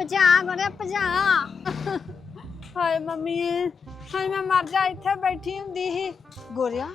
ਭਜਾ ਗੋਰੇ ਭਜਾ ਹਾਏ ਮੰਮੀ ਹਾਏ ਮੈਂ ਮਰ ਜਾ ਇੱਥੇ ਬੈਠੀ ਹੁੰਦੀ ਸੀ ਗੋਰਿਆ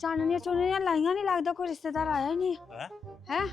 ਚਾਨਣੀਆਂ ਚੁੰਨੀਆਂ ਲਾਈਆਂ ਨਹੀਂ ਲੱਗਦਾ ਕੋਈ ਰਿਸ਼ਤੇਦਾਰ ਆਇਆ ਹੀ ਨਹੀਂ ਹੈਂ? ਹੈ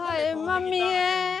ਹਾਏ ਮੰਮੀ ਹੈ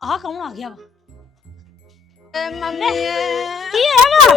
ਆਹ ਕੌਣ ਆ ਗਿਆ ਵਾ ਏ ਮੰਮੀ ਕੀ ਹੈ ਵਾ?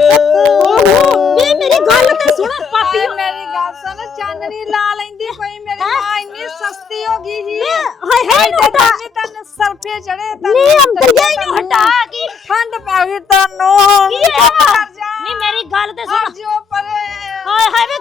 ਵੇ ਮੇਰੀ ਗੱਲ ਤੇ ਸੁਣ ਪਾਪੀ। ਹਾਏ ਮੇਰੀ ਗੱਲ ਸੁਣ ਚਾਨਣੀ ਲਾ ਲੈਂਦੀ ਕੋਈ ਮੇਰੀ ਮਾਂ ਇੰਨੀ ਸਸਤੀ ਹੋ ਗਈ ਸੀ ਹਾਏ ਹਾਏ ਤੈਨੂੰ ਨਹੀਂ ਤੈਨੂੰ ਸਰਫੇ ਚੜੇ ਨੀ ਅੰਤਰੀਆ ਇਹਨੂੰ ਹਟਾ ਕੀ। ਠੰਡ ਪੈ ਗਈ ਤੈਨੂੰ ਕੀ ਹੈ ਜਾ। ਨਹੀਂ ਮੇਰੀ ਗੱਲ ਤੇ ਹਟ ਸੁਣ ਜਿਓ ਪਰੇ ਹਾਏ ਹਾਏ ਵੇ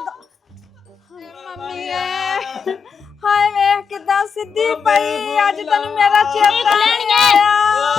ਮੰਮੀ ਏ। ਹਾਏ ਵੇਖ ਕਿਦਾਂ ਸਿੱਧੀ ਪਈ ਅੱਜ ਤੈਨੂੰ ਮੇਰਾ ਚੇਤਾ ਲੈਣੀਏ।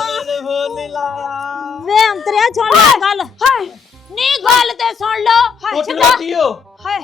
ਮੈਨੇ ਫੋਨ ਨਹੀਂ ਲਾਇਆ। ਵੇ ਅੰਤਰਿਆ ਸੁਣ ਲੈ ਗੱਲ। ਹਾਏ। ਨੀ ਗੱਲ ਤੇ ਸੁਣ ਲੋ ਉੱਠ ਬੈਠੀ ਹੋ। ਹਾਏ।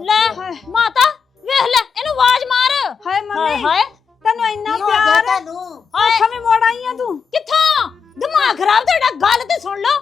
ਲੈ ਮਾਤਾ ਵੇਖ ਲੈ ਇਹਨੂੰ ਆਵਾਜ਼ ਮਾਰ। ਹਾਏ ਹਾਏ ਮੰਮੀ ਹਾਏ। ਤੈਨੂੰ ਇੰਨਾ ਹੋ ਪਿਆਰ। ਤੁਹਾਨੂੰ। ਹਾਏ। ਅੱਖਾਂ ਵੀ ਮੋੜ ਆਈਆਂ ਤੂੰ? ਕਿੱਥੋਂ? ਦਿਮਾਗ ਖਰਾਬ ਤੁਹਾਡਾ ਗੱਲ ਤੇ ਸੁਣ ਲੋ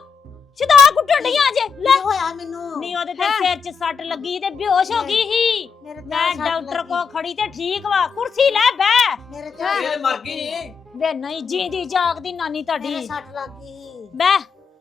ਸਿੱਧਾ ਕੁੱਟਣ ਡੀਆਂ ਜੇ। ਲੈ। ਕੀ ਹੋਇਆ ਮੈਨੂੰ? ਨੀ ਉਹਦੇ ਤੇ ਸਿਰ 'ਚ ਸੱਟ ਲੱਗੀ ਤੇ ਬੇਹੋਸ਼ ਹੋ ਗਈ ਸੀ। ਮੇਰੇ ਤੇ ਮੈਂ ਸੱਟ ਡਾਕਟਰ ਲੱਗੀ। ਕੋ ਖੜੀ ਤੇ ਠੀਕ ਵਾ। ਕੁਰਸੀ ਲੈ ਬੈ ਮੇਰੇ ਤੇ ਇਹ ਮਰ ਗਈ। ਵੇ ਨਹੀਂ ਜੀਂਦੀ ਜਾਗਦੀ ਨਾਨੀ ਮੇਰੇ ਤੁਹਾਡੀ ਸੱਟ ਲੱਗੀ ਬੈ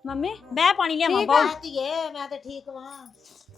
ਮੰਮੀ ਬੈ ਪਾਣੀ ਲਿਆਵਾਂ ਠੀਕ ਬਾਉ ਮੈਂ ਧੀਏ ਮੈਂ ਤੇ ਠੀਕ ਵਾਂ।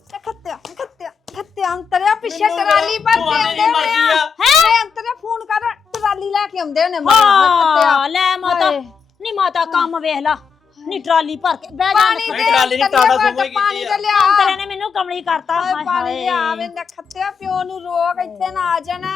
ਤੇ ਖੱਤਿਆ ਖੱਤਿਆ ਖੱਤਿਆ ਅੰਤਰਿਆ ਪਿੱਛੇ ਮੈਨੂੰ ਟਰਾਲੀ ਭਰ ਕੇ ਆਉਂਦੇ ਗਈ ਆ। ਹੈ? ਅੰਤਰਿਆ ਫੋਨ ਕਰ ਟਰਾਲੀ ਲੈ ਕੇ ਆਉਂਦੇ ਨੇ ਮਗਰ ਖੱਤਿਆ। ਹਾਂ ਲੈ ਮਾਤਾ ਹਾਏ। ਨੀ ਮਾਤਾ ਕੰਮ ਵੇਖ ਲਾ। ਨੀ ਟਰਾਲੀ ਭਰ ਕੇ ਬਹਿ ਜਾ ਪਾਣੀ ਨਹੀਂ, ਦੇ ਟਰਾਲੀ ਨਹੀਂ, ਅੰਤਰਿਆ ਟਾਟਾ ਵੱਟ ਸੁਮੋ ਹੀ ਪਾਣੀ ਕੀਤੀ ਦੇ ਆ। ਲਿਆ। ਅੰਤਰੇ ਨੇ ਮੈਨੂੰ ਕਮਲੀ ਕਰਤਾ। ਹਾਏ ਹਾਏ ਪਾਣੀ ਲਿਆ ਵੇ ਖੱਤਿਆ ਪਿਓ ਨੂੰ ਰੋਕ ਇੱਥੇ ਨਾ ਆ ਜਾਣਾ।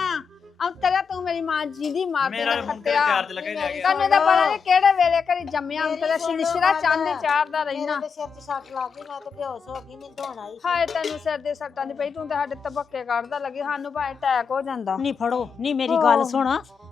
ਅੰਤਰਿਆ ਤੂੰ ਮੇਰੀ ਮਾਂ ਜੀ ਦੀ ਮਾਂ ਤੇ ਮੇਰਾ ਨਾ ਫੋਨ ਤੇ ਖੱਤਿਆ ਚਾਰਜ ਲੱਗਾ ਹੀ ਰਹਿ ਗਿਆ ਤੈਨੂੰ ਤਾਂ ਪਤਾ ਨਹੀਂ ਕਿਹੜੇ ਵੇਲੇ ਘਰੀ ਜੰਮਿਆ ਸ਼ਿਰਸ਼ਿਰਾ ਗੱਲ। ਚੰਦ ਚਾਰਦਾ ਰਹਿਣਾ ਮੇਰੇ ਤੇ ਸਿਰ 'ਚ ਸੱਟ ਲੱਗ ਗਈ ਮੈਂ ਤੇ ਬੇਹੋਸ਼ ਹੋ ਗਈ ਮੈਨੂੰ ਧੋਣ ਆਈ। ਹਾਏ ਤੈਨੂੰ ਸਿਰ ਦੇ ਸੱਟਾਂ ਦੀ ਪਈ ਤੂੰ ਤਾਂ ਸਾਡੇ ਤਬੱਕੇ ਕੱਢਦਾ ਲੱਗੀ ਸਾਨੂੰ ਭਾਵੇਂ ਅਟੈਕ ਹੋ ਜਾਂਦਾ। ਨੀ ਫੜੋ ਨੀ ਮੇਰੀ ਗੱਲ ਸੁਣ।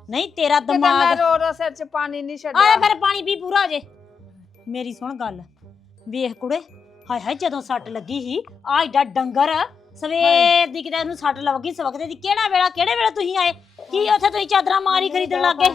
ਨਹੀਂ ਤੇਰਾ ਕਿਤੇ ਮੈਂ ਦਿਮਾਗ ਰੋ ਰੋ ਸਿਰ 'ਚ ਪਾਣੀ ਨਹੀਂ ਆਇਆ ਛੱਡਿਆ ਮੇਰੇ ਪਾਣੀ ਪੀ ਪੂਰਾ ਜੇ। ਮੇਰੀ ਸੁਣ ਗੱਲ। ਵੇਖ ਕੁੜੇ ਹਾਏ ਹਾਏ ਜਦੋਂ ਸੱਟ ਲੱਗੀ ਸੀ ਆ ਏਡਾ ਡੰਗਰ ਸਵੇਰ ਦੀ ਕਿਤੇ ਉਹਨੂੰ ਸੱਟ ਲੱਗ ਗਈ ਸਵਖਤੇ ਦੀ ਕਿਹੜਾ ਵੇਲਾ ਕਿਹੜੇ ਵੇਲੇ ਤੁਸੀਂ ਆਏ? ਕੀ ਉੱਥੇ ਤੁਸੀਂ ਚਾਦਰਾਂ ਮਾਰੀ ਖਰੀਦਣ ਲੱਗੇ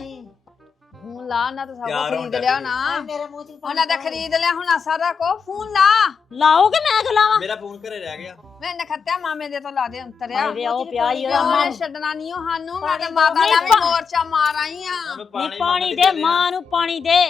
ਫੋਨ ਲਾ ਨਾ ਤਾਂ ਸਭ ਯਾਰ ਕੁਝ ਹੁਣ ਖਰੀਦ ਲਿਆ। ਨਾ। ਹਾਏ, ਮੇਰੇ ਮੂੰਹ 'ਚ ਵੀ ਉਹਨਾਂ ਦਾ ਖਰੀਦ ਲਿਆ ਹੁਣ ਸਾਰਾ ਕੋ ਫੋਨ ਲਾ। ਲਾਓਗੇ ਮੈਂ ਗਲਾਵਾ ਮੇਰਾ ਫੋਨ ਘਰੇ ਰਹਿ ਗਿਆ। ਮੈਂ ਨਖੱਤਿਆ ਮਾਮੇ ਦੇ ਤੋਂ ਲਾ ਦੇ ਅੰਤਰਿਆ ਵੇ ਉਹ ਪਿਆ ਹੀ ਉਹਦਾ ਮਾਂ ਛੱਡਣਾ ਨਹੀਂ ਉਹ ਸਾਨੂੰ? ਮੈਂ ਪਾਣੀ ਤੇ ਮਾਤਾ ਨਹੀਂ, ਦਾ ਵੀ ਮੋਰਚਾ ਮਾਰ ਆਈ ਆ। ਉਹਨੂੰ ਨੀ ਪਾਣੀ ਦੇ। ਮਾਂ ਨੂੰ ਪਾਣੀ ਦੇ।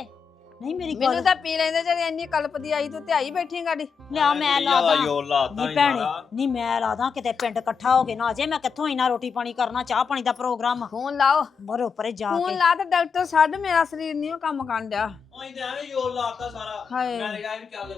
ਨਹੀਂ ਮੇਰੀ ਮੈਨੂੰ ਗੱਲ ਤਾਂ ਪੀ ਲੈਂਦੇ ਜਦ ਇੰਨੀ ਕਲਪਦੀ ਆਈ ਤੂੰ ਤੇ ਆਈ ਬੈਠੀ ਗਾੜੀ। ਲਿਆ ਮੈਂ ਲਾਦਾ ਯੋਰ ਲਾਤਾ ਨੀ ਭੈਣੇ ਨੀ ਮੈਂ ਲਾਦਾ ਕਿਤੇ ਪਿੰਡ ਇਕੱਠਾ ਹੋ ਕੇ ਨਾ ਜੇ ਮੈਂ ਕਿੱਥੋਂ ਇਨਾ ਰੋਟੀ ਪਾਣੀ ਕਰਨਾ ਚਾਹ ਪਾਣੀ ਦਾ ਪ੍ਰੋਗਰਾਮ? ਫੋਨ ਲਾਓ। ਬਰੋ ਪਰੇ ਜਾ ਫੋਨ ਕੇ। ਲਾ ਤੇ ਡਾਕਟਰ ਛੱਡ ਮੇਰਾ ਸਰੀਰ ਨਹੀਂ ਉਹ ਕੰਮ ਕਰਨ ਡਿਆ। ਉਹੀ ਤਾਂ ਐਵੇਂ ਯੋਰ ਲਾਤਾ ਸਾਰਾ। ਹਾਏ। ਮੈਂ ਕਿਹਾ ਵੀ ਚੱਲ।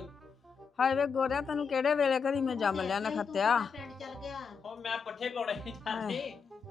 ਹਾਏ ਵੇ ਗੋਰਿਆ ਤੈਨੂੰ ਕਿਹੜੇ ਵੇਲੇ ਘਰੀ ਮੈਂ ਜੰਮ ਲਿਆ ਨਖੱਤਿਆ ਪਿੰਡ ਚਲ ਗਿਆ ਉਹ ਮੈਂ ਪੱਠੇ ਪਾਉਣੇ ਜਾਂਦੀ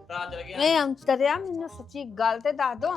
ਤਾਂ ਚਲ ਗਿਆ। ਇਹ ਅੰਤਰਿਆ ਮੈਨੂੰ ਸੱਚੀ ਗੱਲ ਤੇ ਦੱਸ ਦੋ।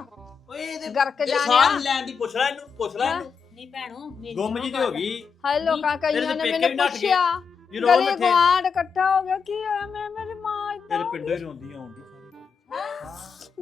ਓਏ ਇਹਦੇ ਗਰਕ ਇਹ ਜਾਣਿਆ? ਸਾਹ ਲੈਣ ਦੀ ਪੁੱਛ ਲੈ ਇਹਨੂੰ ਪੁੱਛ ਲੈ ਇਹਨੂੰ। ਨਹੀਂ ਭੈਣੋ ਮੇਰੀ ਗੁੰਮ ਜੀ ਤੇ ਹੋ ਗਈ। ਹਾਏ ਲੋਕਾਂ ਤੇਰੇ ਕਈਆਂ ਨੇ ਪੇਕੇ ਮੈਨੂੰ ਵੀ ਨੱਠ ਗਏ। ਪੁੱਛਿਆ ਜਦੋਂ ਗਲੀ ਗਵਾਂਡ ਇਕੱਠਾ ਹੋ ਗਿਆ ਕੀ ਹੋਇਆ? ਮੈਂ ਮੇਰੀ ਮਾਂ ਤੇਰੇ ਇਦਾਂ ਪਿੰਡੋਂ ਹੀ ਰੋਂਦੀ ਆਉਂਦੀ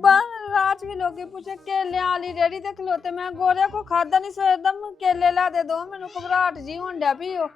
ਬਾਹਰ ਰਾਤ ਵੀ ਲੋਕੀ ਪੁੱਛੇ ਕੇਲਿਆਂ ਵਾਲੀ ਰੇੜੀ ਤੇ ਖਲੋਤੇ। ਮੈਂ ਗੋਰਿਆ ਕੋ ਖਾਦਾ ਨਹੀਂ ਸਵੇਰ ਦਾ ਮੈਂ ਕੇਲੇ ਲਾ ਦੇ ਦੋ ਮੈਨੂੰ ਘਬਰਾਹਟ ਜੀ ਹੋਣ ਡਿਆ ਵੀ ਉਹ।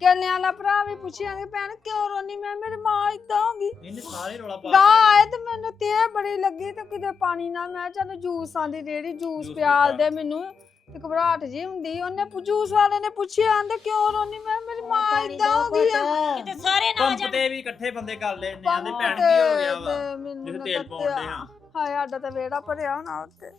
ਕੇਲਿਆਂ ਵਾਲਾ ਭਰਾ ਵੀ ਪੁੱਛਿਆ ਕਿ ਭੈਣ ਕਿਉਂ ਰੋਨੀ ਮੈਂ ਮੇਰੀ ਮਾਂ ਇਦਾਂ ਹੋ ਗਈ। ਇਹਨੇ ਸਾਰੇ ਰੋਲਾ ਗਾ ਪਾ ਆਏ ਤੇ ਮੈਨੂੰ ਤੇ ਬੜੀ ਲੱਗੀ ਤੇ ਕਿਤੇ ਪਾਣੀ ਨਾਲ ਮੈਂ ਚੱਲ ਜੂਸਾਂ ਦੀ ਰੇੜੀ ਜੂਸ ਜੂਸ ਪਿਆਲ। ਦੇ ਮੈਨੂੰ। ਤੇ ਘਬਰਾਹਟ ਜੀ ਹੁੰਦੀ ਉਹਨੇ ਪੁ- ਜੂਸ ਵਾਲੇ ਨੇ ਪੁੱਛਿਆ ਆਂਦੇ ਕਿਉਂ ਰੋਨੀ ਮੈਂ ਮੇਰੀ ਮਾਂ ਇਦਾਂ ਹੋ ਗਈ ਆ। ਕਿਤੇ ਸਾਰੇ ਨਾ ਪੰਪ ਜਾਣ। ਤੇ ਵੀ ਇਕੱਠੇ ਬੰਦੇ ਕਰ ਲਏ ਨੇ ਆਂਦੇ ਭੈਣ ਕੀ ਹੋ ਗਿਆ ਵਾ? ਤੇ ਮੈਨੂੰ ਜਿੱਥੇ ਨਾ ਤੇਲ ਪਾਉਣ ਆ। ਹਾਏ ਸਾਡਾ ਤਾਂ ਵੇੜਾ ਭਰਿਆ ਹੋਣਾ ਉੱਤੇ।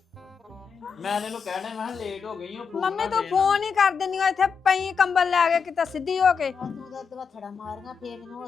ਮੈਂ ਇਹਨੂੰ ਕਹਿਣਾ ਮੈਂ ਲੇਟ ਹੋ ਗਈ ਹਾਂ phone ਮੰਮੀ ਨਾ ਤੂੰ ਦੇਣ। ਫੋਨ ਹੀ ਕਰ ਦਿੰਦੀ ਆ ਇੱਥੇ ਪਈ ਕੰਬਲ ਲੈ ਕੇ ਕਿਤੇ ਸਿੱਧੀ ਹੋ ਕੇ। ਉਹ ਤੂੰ ਤਾਂ ਦਵਥੜਾ ਮਾਰੀਆਂ ਫੇਰ ਮੈਨੂੰ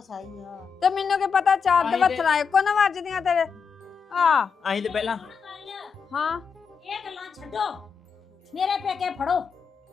ਆ। ਤੇ ਮੈਨੂੰ ਕੀ ਪਤਾ ਚਾਰ ਦੇ ਤੇ- ਵੱਥਰਾਂ ਇੱਕੋ ਨਾ ਵੱਜਦੀਆਂ ਤੇਰੇ। ਆ। ਅਸੀਂ ਤੇ ਪਹਿਲਾਂ ਹਾਂ। ਇਹ ਗੱਲਾਂ ਛੱਡੋ। ਮੇਰੇ ਪੈਕੇ ਫੜੋ।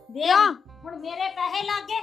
ਕਿਉਂ? ਹੁਣ ਮੇਰੇ ਪੈਸੇ ਲੱਗੇ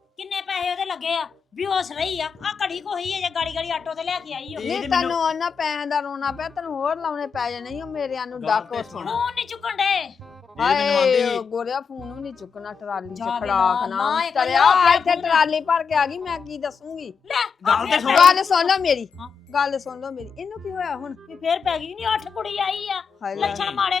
ਕਿੰਨੇ ਪੈਸੇ ਉਹਦੇ ਲੱਗੇ ਆ? ਬਿਹੋਸ਼ ਰਹੀ ਆ। ਆ ਘੜੀ ਕੋ ਹੋਈ ਹੈ ਜੇ ਗਾੜੀ ਗਾੜੀ ਆਟੋ ਤੇ ਲੈ ਕੇ ਆਈ ਹੋ ਇਹ ਨਹੀਂ ਤੇ ਤੈਨੂੰ ਉਹਨਾਂ ਪੈਸਿਆਂ ਦਾ ਰੋਣਾ ਪਿਆ ਤੈਨੂੰ ਹੋਰ ਲਾਉਣੇ ਪੈ ਜਾਣੇ ਓ ਮੇਰਿਆਂ ਨੂੰ ਗੱਲ ਡੱਕ ਤੇ ਸੁਣ। ਫੋਨ ਨਹੀਂ ਚੁੱਕਣ ਦੇ। ਇਹ ਮੈਨੂੰ ਆਂਦੇ ਹਾਏ ਸੀ ਗੋਰਿਆ ਫੋਨ ਵੀ ਨਹੀਂ ਚੁੱਕਣਾ ਟਰਾਲੀ ਚ ਜਾ ਵੇ ਖੜਾਕ ਨਾ, ਨਾ ਨਾ ਇਹ ਤਰਿਆ ਕਰਿਆ ਇੱਥੇ ਫੋਨ। ਟਰਾਲੀ ਭਰ ਕੇ ਆ ਗਈ ਮੈਂ ਕੀ ਦੱਸੂਗੀ ਲੈ ਗੱਲ ਤੇ ਸੁਣ। ਗੱਲ ਸੁਣ ਲਓ ਮੇਰੀ ਹਾਂ। ਗੱਲ ਸੁਣ ਲਓ ਮੇਰੀ ਇਹਨੂੰ ਕੀ ਹੋਇਆ ਹੁਣ ਵੀ ਫੇਰ ਪੈ ਗਈ ਨਹੀਂ ਅੱਠ ਕੁੜੀ ਆਈ ਆ ਹਾਏ ਲੈ, ਲੱਛਣ ਮਾੜੇ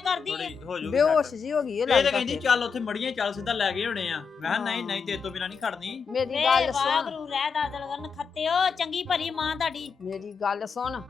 ਕਰਦੀ ਏ ਥੋੜੀ ਹੋ ਜੂਗੀ ਬੇਹੋਸ਼ ਜੀ ਹੋ ਗਈ ਇਹ ਇਹ ਤਾਂ ਲੱਗਦਾ ਕਹਿੰਦੀ ਤੇ। ਚੱਲ ਉੱਥੇ ਮੜੀਆਂ ਚੱਲ ਸਿੱਧਾ ਲੈ ਗਏ ਹੋਣੇ ਆ ਮੈਂ ਕਿਹਾ ਨਹੀਂ ਹਾਂ। ਨਹੀਂ ਤੇਰੇ ਤੋਂ ਬਿਨਾ ਨਹੀਂ ਖੜਨੀ ਮੇਰੀ ਵੇ ਗੱਲ ਸੁਣ ਵਾਗਰੂ ਰਹਿ ਦਾਦਲ ਕਰਨ ਖੱਤਿਓ ਚੰਗੀ ਭਰੀ ਮਾਂ ਤੁਹਾਡੀ ਮੇਰੀ ਗੱਲ ਸੁਣ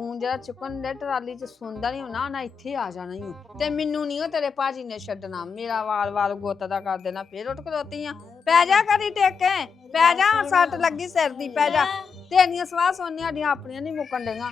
ਫੋਨ ਜਿਹੜਾ ਚੁੱਕਣ ਦੇ ਟਰਾਲੀ 'ਚ ਸੁਣਦਾ ਨਹੀਂ ਹੋਣਾ ਨਾ ਇੱਥੇ ਆ ਜਾਣਾ ਹੀ ਤੇ ਮੈਨੂੰ ਨਹੀਂ ਉਹ ਤੇਰੇ ਭਾਜੀ ਨੇ ਛੱਡਣਾ। ਮੇਰਾ ਵਾਲ-ਵਾਲ ਗੁੱਤ ਦਾ ਕਰ ਦੇਣਾ ਫੇਰ ਉੱਠ ਖਲੋਤੀ ਆ। ਪੈ ਜਾ ਕਰੀ ਟੇਕੇ ਪੈ ਜਾ ਸੱਟ ਲੱਗੀ ਸਿਰ ਦੀ ਪੈ ਜਾ। ਤੇਰੀਆਂ ਸਵਾਹ ਸੋਨੀਆਂ ਸਾਡੀਆਂ ਆਪਣੀਆਂ ਨਹੀਂ ਮੁੱਕਣ ਡਈਆਂ।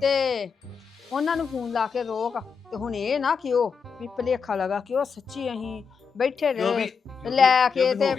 ਤੇ ਉਹਨਾਂ ਨੂੰ ਫੋਨ ਲਾ ਕੇ ਰੋਕ। ਤੇ ਹੁਣ ਇਹ ਨਾ ਕਿਉ ਵੀ ਭਲੇਖਾ ਲਗਾ ਕਿ ਉਹ ਸੱਚੀ ਅਸੀਂ ਬੈਠੇ ਰਹੇ ਲੈ ਕੇ ਤੇ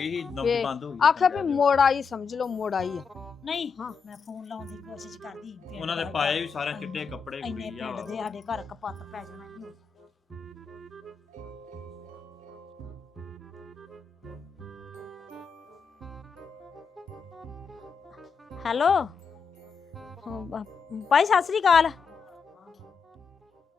ਆਖਿਆ ਵੀ ਮੋੜ ਆਈ ਸਮਝ ਲਓ ਮੋੜ ਆਈ ਆ। ਨਹੀਂ ਹਾਂ। ਮੈਂ ਫੋਨ ਲਾਉਣ ਦੀ ਕੋਸ਼ਿਸ਼ ਕਰਦੀ ਉਹਨਾਂ ਦੇ ਪਾਏ ਵੀ ਸਾਰਿਆਂ ਚਿੱਟੇ ਕੱਪੜੇ ਇੰਨੇ ਕੁੜੀ ਆ। ਪਿੰਡ ਦੇ ਸਾਡੇ ਘਰ ਕਪੱਤ ਪੈ ਜਾਣਾ ਸੀ। ਹੈਲੋ? ਹਾਂ, ਬ- ਭਾਈ ਸਤਿ ਸ੍ਰੀ ਅਕਾਲ।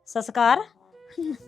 ਸਸਕਾਰ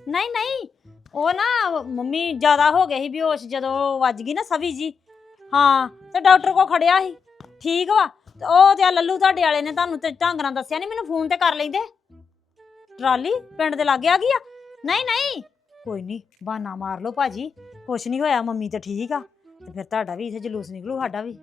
ਨਹੀਂ ਨਹੀਂ ਉਹ ਨਾ ਮੰਮੀ ਜ਼ਿਆਦਾ ਹੋ ਗਏ ਸੀ ਬੇਹੋਸ਼ ਜਦੋਂ ਵੱਜ ਗਈ ਨਾ ਸਵੀ ਜੀ। ਹਾਂ ਤੇ ਡਾਕਟਰ ਕੋ ਖੜਿਆ ਸੀ। ਠੀਕ ਵਾ? ਤੇ ਉਹ ਤੇ ਆਹ ਲੱਲੂ ਤੁਹਾਡੇ ਵਾਲੇ ਨੇ ਤੁਹਾਨੂੰ ਤੇ ਢੰਗ ਨਾਲ ਦੱਸਿਆ ਨਹੀਂ ਮੈਨੂੰ ਫੋਨ ਤੇ ਕਰ ਲੈਂਦੇ। ਟਰਾਲੀ ਪਿੰਡ ਦੇ ਲਾਗੇ ਆ ਗਈ ਆ? ਨਹੀਂ ਨਹੀਂ। ਕੋਈ ਨਹੀਂ ਬਹਾਨਾ ਮਾਰ ਲਓ ਭਾਜੀ। ਕੁਛ ਨਹੀਂ ਹੋਇਆ ਮੰਮੀ ਤੇ ਠੀਕ ਆ। ਤੇ ਫਿਰ ਤੁਹਾਡਾ ਵੀ ਇੱਥੇ ਜਲੂਸ ਨਿਕਲੂ ਸਾਡਾ ਵੀ।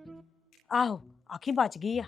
ਆਹੋ ਆਖੀ ਬਚ ਗਈ ਆ।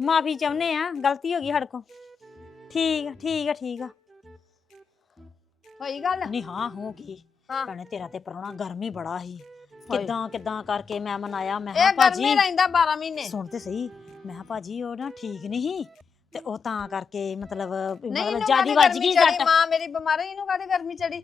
ਮਾਫੀ ਚਾਹੁੰਦੇ ਆ ਗਲਤੀ ਹੋ ਗਈ ਸਾਡੇ ਕੋ ਠੀਕ ਆ ਠੀਕ ਆ ਠੀਕ ਆ। ਹੋਈ ਗੱਲ? ਨਹੀਂ ਹਾਂ ਹੋ ਗਈ। ਹਾਂ। ਭੈਣੇ ਤੇਰਾ ਤੇ ਪਰੋਣਾ ਗਰਮੀ ਬੜਾ ਸੀ। ਕਿੱਦਾਂ ਕਿੱਦਾਂ ਕਰਕੇ ਮੈਂ ਮਨਾਇਆ? ਮੈਂ ਕਿਹਾ ਇਹ ਗਰਮੀ ਭਾਜੀ ਰਹਿੰਦਾ 12 ਮਹੀਨੇ। ਸੁਣ ਤੇ ਸਹੀ। ਮੈਂ ਕਿਹਾ ਭਾਜੀ ਉਹ ਨਾ ਠੀਕ ਨਹੀਂ ਤੇ ਉਹ ਤਾਂ ਕਰਕੇ ਮਤਲਬ ਨਹੀਂ ਮਤਲਬ ਇਹਨੂੰ ਜਿਆਦੀ ਕਾਹਦੀ ਵੱਜ ਗਰਮੀ ਗਈ ਚੜੀ? ਸੱਟ ਮਾਂ ਮੇਰੀ ਬਿਮਾਰ ਹੈ ਇਹਨੂੰ ਕਾਹਦੀ ਗਰਮੀ ਚੜੀ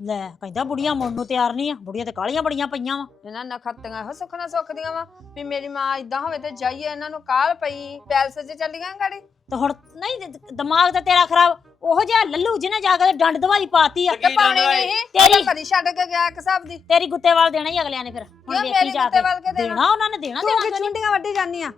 ਲੈ ਕਹਿੰਦਾ ਬੁੜੀਆਂ ਮੁੰਨ ਨੂੰ ਤਿਆਰ ਨਹੀਂ ਆ। ਬੁੜੀਆਂ ਤੇ ਕਾਲੀਆਂ ਬੜੀਆਂ ਪਈਆਂ ਵਾ। ਇਹਨਾਂ ਨਖੱਤੀਆਂ ਇਹੋ ਸੁੱਖਣਾ ਸੁੱਖਦੀਆਂ ਵਾ ਵੀ ਮੇਰੀ ਮਾਂ ਇਦਾਂ ਹੋਵੇ ਤੇ ਜਾਈਏ ਇਹਨਾਂ ਨੂੰ ਕਾਲ ਪਈ? ਪੈਲਸ 'ਚ ਚੱਲੀਆਂ ਗਾੜੀ? ਤੇ ਹੁਣ ਨਹੀਂ ਦ- ਦਿਮਾਗ ਤਾਂ ਤੇਰਾ ਖਰਾਬ। ਉਹੋ ਜਿਹਾ ਲੱਲੂ ਜਿਹਨੇ ਜਾ ਕੇ ਡੰਡ ਦਵਾਈ ਪਾਤੀ ਆ। ਕੀ ਪਾਣੀ ਨਹੀਂ। ਤੇਰੀ- ਤੇਰੀ ਘਰੀ ਛੱਡ ਕੇ ਗਿਆ ਇੱਕ ਹਿਸਾਬ ਦੀ। ਤੇਰੀ ਗੁੱਤੇ ਵਾਲ ਦੇਣਾ ਹੀ ਅਗਲਿਆਂ ਨੇ ਫਿਰ। ਹੁਣ ਕਿਉਂ ਵੇਖੀ ਮੇਰੀ ਜਾ ਕੇ। ਦੇਣਾ ਦੇਣਾ ਉਹਨਾਂ ਨੇ ਦੇਣਾ ਤੂੰ ਦੇਣਾ ਕਿ? ਚੁੰਡੀਆਂ ਵੱਢੀ ਜਾਂਦੀਆਂ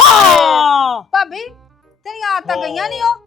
ਹਾਂ? ਭਾਬੀ ਤੇਰੀਆਂ ਆਦਤਾਂ ਗਈਆਂ ਨਹੀਂ ਉਹ?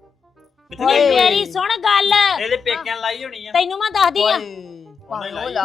ਓਏ? ਮੇਰੀ ਸੁਣ ਗੱਲ। ਇਹਦੇ ਪੇਕਿਆਂ ਨੂੰ ਲਾਈ ਹੋਣੀ ਆ। ਤੈਨੂੰ ਮੈਂ ਦੱਸਦੀ ਆ। ਹੀ।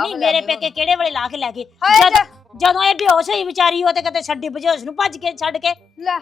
ਨਹੀਂ ਮੇਰੇ ਪੇਕੇ ਕਿਹੜੇ ਵੇਲੇ ਲਾ ਕੇ ਲੈ ਗਏ? ਹਾਏ ਜਦ ਜਦੋਂ ਇਹ ਬੇਹੋਸ਼ ਹੋਈ ਵਿਚਾਰੀ ਉਹ ਤੇ ਕਿਤੇ ਛੱਡੀ ਬੇਹੋਸ਼ ਨੂੰ ਭੱਜ ਕੇ ਛੱਡ ਕੇ। ਲੈ।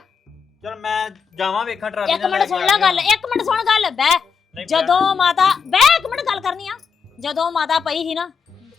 ਚਲ ਮੈਂ ਜਾਵਾਂ ਵੇਖਾਂ ਟਰਾਲੀ ਇੱਕ ਨਾਲ ਮਿੰਟ ਸੁਣ ਲੈ ਆ ਗੱਲ। ਇੱਕ ਮਿੰਟ ਸੁਣ ਗੱਲ ਬਹਿ। ਨਹੀਂ, ਜਦੋਂ ਮਾਤਾ ਬਹਿ ਇੱਕ ਮਿੰਟ ਗੱਲ ਕਰਨੀ ਆ। ਜਦੋਂ ਮਾਤਾ ਪਈ ਸੀ ਨਾ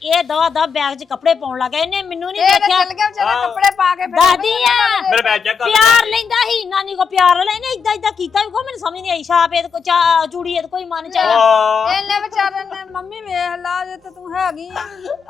ਇਹ ਦਵਾ ਦਾ ਬੈਗ 'ਚ ਕੱਪੜੇ ਪਾਉਣ ਲੱਗਾ ਇਹਨੇ ਮੈਨੂੰ ਨਹੀਂ ਇਹ ਤਾਂ ਦੇਖਿਆ। ਚੱਲ ਗਿਆ ਵਿਚਾਰਾ। ਕੱਪੜੇ ਪਾ ਕੇ ਫਿਰ ਦਾਦੀ ਆ। ਮੇਰੇ ਬੈਗ ਚੈੱਕ ਕਰ ਪਿਆਰ ਲੈਂਦਾ ਸੀ ਨਾਨੀ ਕੋ ਪਿਆਰ ਲੈਨੇ ਇਦਾਂ ਇਦਾਂ ਕੀਤਾ ਵੀ ਕੋ ਮੈਨੂੰ ਸਮਝ ਨਹੀਂ ਆਈ ਛਾਪ ਇਹ ਕੋ ਚਾ ਚੂੜੀ ਇਹ ਕੋਈ ਮਨ ਚ ਆਇਆ ਓ ਇਹਨੇ ਵਿਚਾਰੇ ਨੇ ਮੰਮੀ ਵੇਖ ਲਾ ਜੇ ਤੇ ਤੂੰ ਹੈਗੀ ਆ।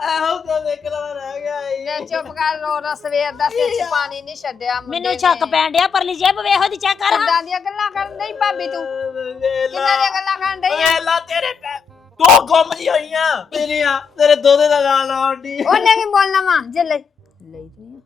ਆਹੋ ਤਾਂ ਦੇਖਣਾ ਰਹਿ ਗਿਆ ਲੈ ਚੁੱਪ ਕਰ ਰੋ ਰ ਸਵੇਰ ਦਾ ਸਿਰ 'ਚ ਪਾਣੀ ਨਹੀਂ ਛੱਡਿਆ ਮੁੰਡੇ ਮੈਨੂੰ ਛੱਕ ਨੇ। ਪੈਣ ਡਿਆ ਪਰਲੀ ਜੇਬ ਵੇਖੋ ਦੀ ਚੈੱਕ ਕਰ। ਹਾਂ ਕਿੱਦਾਂ ਦੀਆਂ ਗੱਲਾਂ ਕਰਨ ਡਈ ਭਾਬੀ ਤੂੰ? ਕਿੰਨਾ ਦੀਆਂ ਗੱਲਾਂ ਕਰਨ ਡਈ ਆ? ਤੇਰੇ ਪੈ ਦੋ ਗੁੰਮ ਜੀ ਹੋਈਆਂ। ਤੇਰੀਆਂ ਤੇਰੇ ਦੋਦੇ ਦਾ ਗਾਲ ਆਉਂਦੀ ਉਹਨੇ ਕੀ ਬੋਲਣਾ ਵਾ ਜੇ ਲੈ। ਲਈ ਤੂੰ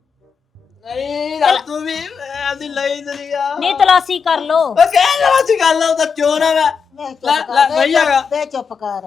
ਨਹੀਂ ਦੱਸ ਤੂੰ ਵੀ ਆਦੀ ਲਈ ਤੇਰੀਆ ਨਹੀਂ ਤਲਾਸੀ ਕਰ ਲੋ ਉਹ ਕਹਿ ਲਵਾ ਸੀ ਗੱਲ ਉਹ ਤਾਂ ਚੋਰ ਆ ਮੈਂ। ਵੇ ਚੁੱਪ ਲੈ- ਕਰ ਲੈ, ਵੇ ਸਹੀ ਚੁੱਪ-। ਵੇ ਕਰ।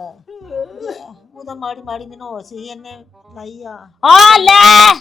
ਉਹ ਤਾਂ ਮਾੜੀ ਮਾੜੀ ਮੈਨੂੰ ਹੋਸ਼ ਸੀ ਇਹਨੇ ਲਾਈ ਆ। ਆ ਲੈ।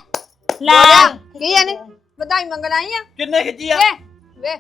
ਲੈ। ਕੀ ਆ ਨੀ ਵਧਾਈ ਮੰਗਣ ਆਈ ਆ? ਕਿੰਨੇ ਖਿੱਚੀ ਆ? ਵੇ ਵੇ।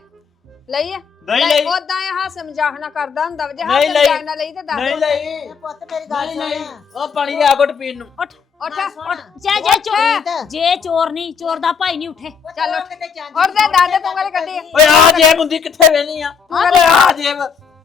ਲਈ ਆ? ਨਹੀਂ ਲਈ। ਉਦਾਂ ਇਹ ਹਾਸ ਮਜ਼ਾਕ ਨਾ ਕਰਦਾ ਹੁੰਦਾ ਵਾ। ਜੇ ਨਹੀਂ ਹਾਸ ਲਈ। ਮਜ਼ਾਕ ਨਾ ਲਈ ਤੇ ਦੱਸ ਨਹੀਂ ਦੇ। ਲਈ। ਇਹ ਪੁੱਤ ਮੇਰੀ ਗੱਲ ਨਹੀਂ ਸੁਣ। ਲਈ ਉਹ ਪਾਣੀ ਲਿਆ ਘੁੱਟ ਪੀਣ ਨੂੰ। ਉੱਠ ਉੱਠ ਨਾ ਸੁਣ। ਉੱਠ। ਜੇ ਜੇ ਚੋਰ। ਉੱਠ। ਜੇ ਚੋਰ ਨਹੀਂ ਚੋਰ ਦਾ ਭਾਈ ਨਹੀਂ ਉੱਠੇ। ਚੱਲ ਉੱਠ। ਕਿਤੇ ਚਾਂਦੀ ਉੱਠ ਦੇ ਦਾਦੇ ਤੂੰ ਗੱਲ ਕੱਢੀ ਆ। ਓਏ ਆ ਜੇਬ ਹੁੰਦੀ ਕਿੱਥੇ ਵੇਣੀ ਆ? ਓਏ ਆ। ਜੇਬ।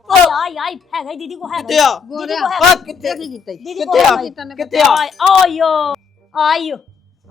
ਓ ਆਈ ਆਈ ਹੈਗਾ ਈ, ਦੀਦੀ ਕੋ ਹੈਗਾ ਕਿੱਥੇ ਆ? ਕੋ ਹੈਗਾ ਆ ਕਿੱਥੇ? ਦੀਦੀ ਕੋ ਆ? ਹੈਗਾ ਈ। ਕਿੱਥੇ ਆ? ਆਈ ਆਇਓ ਆਇਓ।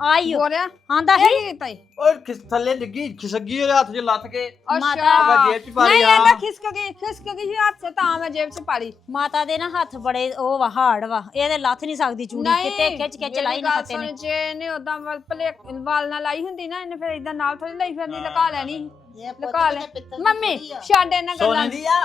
ਆਇਓ ਗੋਰਿਆ ਆਂਦਾ ਇਹ ਹੀ। ਕੀ ਕੀਤਾ ਈ? ਓਏ ਕਿਸ ਥੱਲੇ ਡਿੱਗੀ ਖਿਸਗੀ ਉਹਦੇ ਹੱਥ 'ਚ ਲੱਥ ਕੇ। ਮਾਤਾ। ਮੈਂ ਅੱਛਾ ਜੇਬ 'ਚ ਪਾ ਨਹੀਂ ਲਿਆ। ਇਹਦਾ ਖਿਸਕ ਗਈ ਖਿਸਕ ਗਈ ਸੀ ਹੱਥ ਤਾਂ ਮੈਂ ਜੇਬ 'ਚ ਪਾ ਲਈ। ਮਾਤਾ ਦੇ ਨਾ ਹੱਥ ਬੜੇ ਉਹ ਵਾ ਹਾਰਡ ਵਾ। ਇਹਦੇ ਲੱਥ ਨਹੀਂ ਸਕਦੀ ਚੂੜੀ ਕਿਤੇ ਖਿੱਚ ਖਿੱਚ ਲਾਈ ਨਾ ਫਤੇ ਨੇ। ਜੇ ਇਹਨੇ ਉਦਾਂ ਵੱਲ ਭਲੇ ਵਾਲ ਨਾਲ ਲਾਈ ਹੁੰਦੀ ਨਾ ਇਹਨੇ ਫਿਰ ਇਦਾਂ ਨਾਲ ਥੋੜੀ ਲਈ ਫਿਰਨੀ ਲਗਾ ਲੈਣੀ। ਇਹ ਲਗਾ ਲੈ। ਮੰਮੀ। ਛੱਡ ਇਹਨਾਂ ਗੱਲਾਂ ਸੋਨੇ ਦੀ ਆ?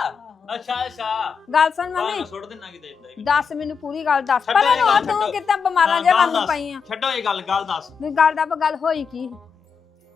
ਅੱਛਾ ਅੱਛਾ। ਗੱਲ ਸੁਣ ਮੰਮੀ। ਸੁੱਟ ਦੇਣਾ ਕਿਤੇ ਹੀ। ਦੱਸ ਮੈਨੂੰ ਪੂਰੀ ਗੱਲ ਦੱਸ। ਛੱਡੋ ਪਰ ਗੱਲ, ਤੂੰ ਛੱਡੋ। ਕਿਤੇ ਬਿਮਾਰਾਂ ਹਾਂ, ਜੇ ਗੱਲ ਵਾਂਗੂ ਦੱਸ। ਪਈ ਆ ਛੱਡੋ ਇਹ ਗੱਲ ਗੱਲ ਦੱਸ। ਵੀ ਗੱਲ ਦਾ ਗੱਲ ਹੋਈ ਕੀ?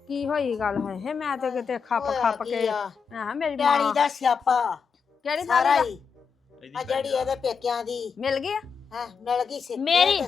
ਕੀ ਹੋਈ ਗੱਲ ਹੋਏ ਹੈ ਮੈਂ ਤੇ ਕਿਤੇ ਖੱਪ ਹੋਇਆ ਖੱਪ ਕੀ ਕੇ ਆ? ਹਾਂ ਮੇਰੀ ਡੈਡੀ ਮਾਂ ਦਾ ਸਿਆਪਾ। ਕਿਹੜੀ ਸਾਰਾ ਸਾਰੀ ਹੀ। ਆ ਜਿਹੜੀ ਇਹਦੇ ਪੇਕਿਆਂ ਦੀ। ਮਿਲ ਗਿਆ ਹਾਂ ਮਿਲ ਗਈ ਸਿੱਧੇ ਮੇਰੀ-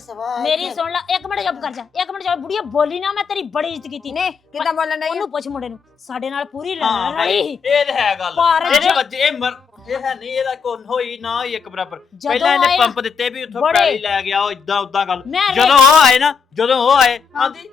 ਮੇਰੀ। ਸੁਣ ਲੈ ਇੱਕ ਮਿੰਟ ਚੁੱਪ ਕਰ ਜਾ ਇੱਕ ਮਿੰਟ ਚੁੱਪ। ਬੁੜੀਆ ਬੋਲੀ ਨਾ ਮੈਂ ਤੇਰੀ ਬੜੀ ਇੱਜ਼ਤ ਕੀਤੀ। ਨੇ ਕਿਦਾਂ ਬੋਲਣ ਡਈ ਆ? ਉਹਨੂੰ ਪੁੱਛ ਮੁੰਡੇ ਨੂੰ ਸਾਡੇ ਨਾਲ ਪੂਰੀ ਹਾਂ ਲੜਾਈ ਇਹ ਤੇ ਹੈ ਗੱਲ। ਪਰ ਇਹਦੇ ਜ- ਬੱਚੇ ਇਹ ਮਰ ਇਹ ਹੈ ਨਹੀਂ ਇਹਦਾ ਕੋਨ ਹੋਈ ਨਾ ਹੋਈ ਇੱਕ ਬਰਾਬਰ। ਜਦੋਂ ਪਹਿਲਾਂ ਇਹਨੇ ਆਏ ਪੰਪ ਦਿੱਤੇ ਵੀ ਉੱਥੋਂ ਬੜੇ- ਪੈਲੀ ਲੈ ਗਿਆ ਉਹ ਇਦਾਂ ਉਦਾਂ ਗੱਲ। ਮੈਂ ਜਦੋਂ ਉਹ ਆਏ ਨਾ ਜਦੋਂ ਉਹ ਆਏ। ਆਂਦੀ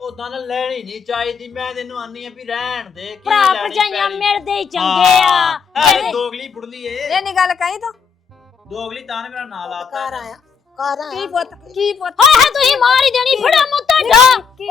ਉਦਾਂ ਨਾ ਲੈਣੀ ਨਹੀਂ ਚਾਹੀਦੀ ਮੈਂ ਤੈਨੂੰ ਆਨੀ ਆ ਵੀ ਰਹਿਣ ਦੇ ਕੀ ਭਰਾ ਲੈਣੀ ਭਰਜਾਈਆਂ ਪੈਲੀ? ਮਿਲਦੇ ਹੀ ਚੰਗੇ ਆ। ਹਾਂ, ਇਹ ਦੋਗਲੀ ਬੁੜਲੀ ਏ। ਇਹ ਨਹੀਂ ਗੱਲ ਕਹੀ ਤੂੰ? ਦੋਗਲੀ ਤਾਂ ਨੇ ਮੇਰਾ ਨਾਂ ਲਾਤਾ ਘਰ ਆਇਆ। ਕੀ ਪੁੱਤ ਕੀ ਪੁੱਤ? ਹਾਏ ਹਾਏ ਤੁਸੀਂ ਮਾਰ ਹੀ ਦੇਣੀ ਫੜਾ ਮੁੱਤਾ ਡਾ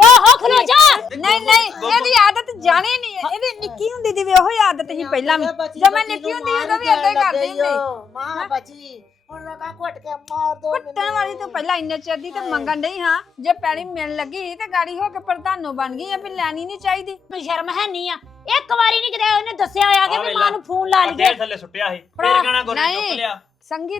ਓਹੋ ਖਲੋ ਜਾ। ਨਹੀਂ ਨਹੀਂ ਇਹਦੀ ਆਦਤ ਜਾਣੀ ਨਹੀਂ ਹੈ। ਇਹਦੀ ਨਿੱਕੀ ਹੁੰਦੀ ਦੀ ਵੀ ਉਹੀ ਆਦਤ ਸੀ ਪਹਿਲਾਂ ਵੀ। ਜਦ ਮੈਂ ਨਿੱਕੀ ਹੁੰਦੀ ਮਾਰ ਉਦੋਂ ਵੀ ਏਦਾਂ ਹੀ ਕਰਦੀ ਹੁੰਦੀ। ਮਾਂ ਬਚੀ ਹੁਣ ਲਗਾ ਘੁੱਟ ਕੇ ਮਾਰ ਦੋ ਕੁੱਟਣ ਵਾਲੀ ਤਾਂ ਪਹਿਲਾਂ ਇੰਨੇ ਚਿਰ ਦੀ ਤੇ ਮੰਗਣ ਡਈ ਹਾਂ। ਜੇ ਪੈਲੀ ਮਿਲਣ ਲੱਗੀ ਸੀ ਤੇ ਗਾੜੀ ਹੋ ਕੇ ਪ੍ਰਧਾਨੋ ਬਣ ਗਈ ਆ ਵੀ ਲੈਣੀ ਨਹੀਂ ਚਾਹੀਦੀ। ਮੈਨੂੰ ਸ਼ਰਮ ਹੈ ਨਹੀਂ ਆ। ਇੱਕ ਵਾਰੀ ਨਹੀਂ ਕਿਤੇ ਉਹਨੇ ਦੱਸਿਆ ਹੋਇਆ ਕਿ ਵੀ ਮਾਂ। ਨੂੰ ਫੋਨ ਲਾ ਲਈਏ। ਢੇਰ ਥੱਲੇ ਸੁੱਟਿਆ ਸੀ। ਫੇਰ ਕਹਣਾ ਗੋਰੀ ਨਹੀਂ। ਚੁੱਕ ਲਿਆ। ਸੰਗੀ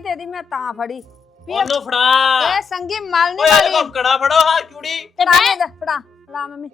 ਤੇ ਦੀ ਮੈਂ ਤਾਂ ਫੜੀ। ਉਹਨੂੰ ਫੜਾ। ਇਹ ਸੰਗੀ ਮਲ ਨਹੀਂ ਓਏ ਵਾਲੀ। ਇਹਦੇ ਕੋਲ ਕੜਾ ਫੜੋ ਹਾਂ ਚੂੜੀ। ਤੇ ਫੜਾ ਮੈਂ ਦੇ ਫੜਾ। ਫੜਾ ਮੰਮੀ।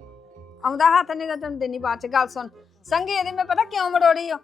ਆਉਂਦਾ ਹੱਥ ਨਹੀਂ ਤਾਂ ਤੈਨੂੰ ਦੇਣੀ ਬਾਅਦ ਚ ਗੱਲ ਸੁਣ। ਸੰਗੀ ਇਹਦੀ ਮੈਂ ਪਤਾ ਕਿਉਂ ਮੜੋੜੀ ਓ?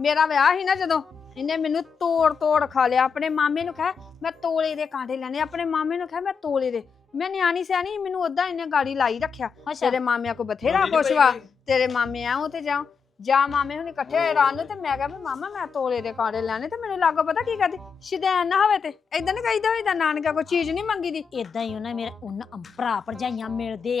ਮੇਰਾ ਵਿਆਹ ਸੀ ਨਾ ਜਦੋਂ ਇਹਨੇ ਮੈਨੂੰ ਤੋੜ ਤੋੜ ਖਾ ਲਿਆ। ਆਪਣੇ ਮਾਮੇ ਨੂੰ ਕਹੇ ਮੈਂ ਤੋਲੇ ਦੇ ਕਾਂਟੇ ਲੈਣੇ ਆਪਣੇ ਮਾਮੇ ਨੂੰ ਕਹੇ ਮੈਂ ਤੋਲੇ ਦੇ। ਮੈਂ ਨਿਆਣੀ ਸਿਆਣੀ ਮੈਨੂੰ ਉਦਾਂ ਇਹਨੇ ਗਾੜੀ ਲਾਈ ਰੱਖਿਆ। ਅੱਛਾ। ਤੇਰੇ ਮਾਮਿਆਂ ਕੋ ਬਥੇਰਾ ਕੁਛ ਵਾ। ਤੇਰੇ ਮਾਮੇ ਆਉ ਤੇ ਜਾਉ। ਜਾ ਮਾਮੇ ਹੁਣ ਇਕੱਠੇ ਹੋਏ ਰਾਤ ਨੂੰ ਤੇ ਮੈਂ ਕਿਹਾ ਵੀ ਮਾਮਾ ਮੈਂ ਤੋਲੇ ਦੇ ਕਾਂਟੇ ਲੈਣੇ ਤੇ ਮੈਨੂੰ ਲੱਗੋ ਪਤਾ ਕੀ ਕਰਦੀ ਸ਼ਿਦੈਨ ਨਾ ਹੋਵੇ ਤੇ। ਇਦਾਂ ਨਹੀਂ ਕਹੀਦਾ ਹੋਈਦਾ ਨਾਨਕਾ ਕੋਈ ਚੀਜ਼ ਨਹੀਂ ਮੰਗੀ ਦੀ। ਇਦਾਂ ਹੀ ਉਹਨਾਂ ਮੇਰੇ ਉਹਨਾਂ ਭਰਾ ਭਰਜਾਈਆਂ ਮਿਲਦੇ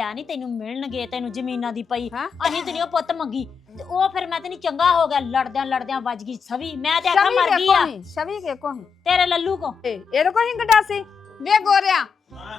ਆ ਨਹੀਂ ਤੈਨੂੰ ਮਿਲਣਗੇ ਤੈਨੂੰ ਜ਼ਮੀਨਾਂ ਦੀ ਪਈ। ਹੈਂ? ਅਸੀਂ ਤੇ ਨਹੀਂ ਉਹ ਪੁੱਤ ਮੰਗੀ। ਤੇ ਉਹ ਫਿਰ ਮੈਂ ਤੇ ਨਹੀਂ ਚੰਗਾ ਹੋ ਗਿਆ ਲੜਦਿਆਂ ਲੜਦਿਆਂ ਵੱਜ ਗਈ ਛਵੀ ਮੈਂ ਤੇ ਆਖਾ ਸ਼ਵੀ ਮਰ ਕੇ ਗਈ ਆ। ਸ਼ਵੀ ਕੇ ਕੋਹੀ ਤੇਰੇ ਲੱਲੂ ਕੋ। ਇਹ ਇਹਦੇ ਕੋਲ ਹਿੰਗਟਾ ਸੀ ਵੇ ਗੋਰਿਆ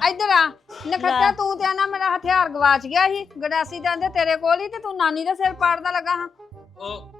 ਇੱਧਰ ਆ। ਨਖੱਤਾ। ਤੂੰ ਤੇ ਆਨਾ ਮੇਰਾ ਹਥਿਆਰ ਗਵਾਚ ਗਿਆ ਸੀ। ਗੜਾਸੀ ਜਾਂਦੇ ਤੇਰੇ ਕੋਲ ਹੀ ਤੇ ਤੂੰ ਨਾਨੀ ਦਾ ਸਿਰ ਪਾੜਦਾ ਲੱਗਾ ਹਾਂ। ਉਹ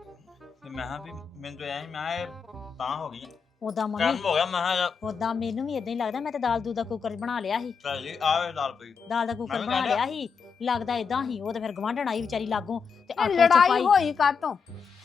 ਤੇ ਮੈਂ ਕਿਹਾ ਵੀ ਮੈਨੂੰ ਤਾਂ ਐਂ ਮੈਂ ਕਿਹਾ ਇਹ ਤਾਂ ਹੋ ਗਈ। ਉਦਾਂ ਮੰਮੀ। ਕੰਮ ਹੋ ਗਿਆ ਮੈਂ ਕਿਹਾ ਉਦਾਂ ਮੈਨੂੰ ਵੀ ਇਦਾਂ ਹੀ ਲੱਗਦਾ ਮੈਂ ਤੇ ਦਾਲ ਦੂਧ ਦਾ ਕੁੱਕਰ ਬਣਾ ਲਿਆ ਸੀ। ਚੱਲ ਜੀ ਆਵੇ ਦਾਲ ਪਈ। ਦਾਲ ਦਾ ਕੁੱਕਰ ਵੀ ਬਣਾ ਲਿਆ। ਸੀ ਲੱਗਦਾ ਇਦਾਂ ਹੀ ਉਹ ਤੇ ਫਿਰ ਗਵਾਂਢਣ ਆਈ ਵਿਚਾਰੀ ਲਾਗੋਂ ਤੇ ਇਹ ਆਟੇ ਚ ਲੜਾਈ ਪਾਈ। ਹੋਈ ਕਾਤੋਂ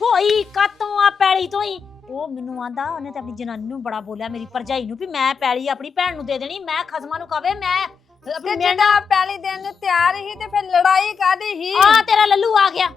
ਹੋਈ ਕਾਤੋਂ ਆ ਪੈਲੀ ਤੋਂ ਹੀ? ਉਹ ਮੈਨੂੰ ਆਂਦਾ ਉਹਨੇ ਤੇ ਆਪਣੀ ਜਨਾਨੀ ਨੂੰ ਬੜਾ ਬੋਲਿਆ ਮੇਰੀ ਭਰਜਾਈ ਨੂੰ ਵੀ ਮੈਂ ਪੈਲੀ ਆਪਣੀ ਭੈਣ ਨੂੰ ਦੇ ਦੇਣੀ ਮੈਂ ਖਸਮਾਂ ਨੂੰ ਕਵੇ ਮੈਂ ਤੇ ਆਪਣੀ ਜਿਹੜਾ ਪਹਿਲੀ ਦਿਨ ਨੂੰ ਤਿਆਰ ਹੀ ਤੇ ਫਿਰ ਲੜਾਈ ਕਾਦੀ ਹੀ ਆ ਤੇਰਾ ਲੱਲੂ ਆ ਗਿਆ।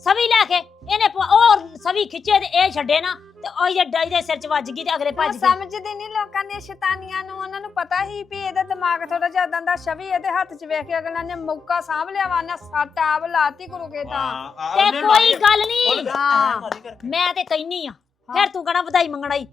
ਸਵੀ ਲੈ ਕੇ ਇਹਨੇ ਪ- ਉਹ ਸਵੀ ਖਿੱਚੇ ਤੇ ਇਹ ਛੱਡੇ ਨਾ ਤੇ ਉਹ ਇਹਦੇ ਡਾਈ ਦੇ ਸਿਰ ਚ ਵੱਜ ਗਈ ਤੇ ਅਗਲੇ ਉਹ ਭੱਜ ਗਏ। ਸਮਝਦੇ ਨਹੀਂ ਲੋਕਾਂ ਦੀਆਂ ਸ਼ੈਤਾਨੀਆਂ ਨੂੰ ਉਹਨਾਂ ਨੂੰ ਪਤਾ ਹੀ ਵੀ ਇਹਦਾ ਦਿਮਾਗ ਥੋੜਾ ਜਿਹਾ ਏਦਾਂ ਦਾ ਛਵੀ ਇਹਦੇ ਹੱਥ 'ਚ ਵੇਖ ਕੇ ਅਗਲਾ ਨੇ ਮੌਕਾ ਸਾਂਭ ਲਿਆ ਵਾ ਨਾ ਸੱਟ ਆਪ ਲਾਤੀ ਗੁਰੂ ਕੇ ਤਾਂ। ਆ, ਤੇ ਉਹਨੇ ਕੋਈ। ਗੱਲ ਨਹੀਂ ਉਹਨੇ ਹਾਂ। ਐਂ ਮਾਰੀ ਕਰਕੇ। ਮੈਂ ਤੇ ਕਹਿਨੀ ਆ ਫਿਰ ਤੂੰ ਕਹਣਾ ਵਧਾਈ ਮੰਗਣਾ ਈ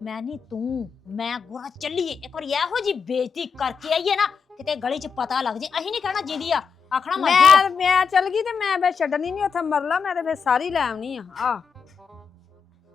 ਮੈਂ ਨਹੀਂ ਤੂੰ ਮੈਂ ਗੋਰਾ ਚੱਲੀਏ। ਇੱਕ ਵਾਰੀ ਇਹੋ ਜੀ ਬੇਇੱਜ਼ਤੀ ਕਰਕੇ ਆਈਏ ਨਾ ਕਿਤੇ ਗਲੀ 'ਚ ਪਤਾ ਲੱਗ ਜੇ। ਅਸੀਂ ਨਹੀਂ ਕਹਿਣਾ ਜਿਹਦੀ ਆ। ਆਖਣਾ। ਮੈਂ ਮੈਂ ਚੱਲ ਗਈ ਤੇ ਮੈਂ ਬੇ ਛੱਡਣੀ ਨਹੀਂ ਉੱਥੇ ਮਰਲਾ ਮੈਂ ਤੇ ਫਿਰ ਸਾਰੀ ਲੈ ਆਉਣੀ ਆ ਆ।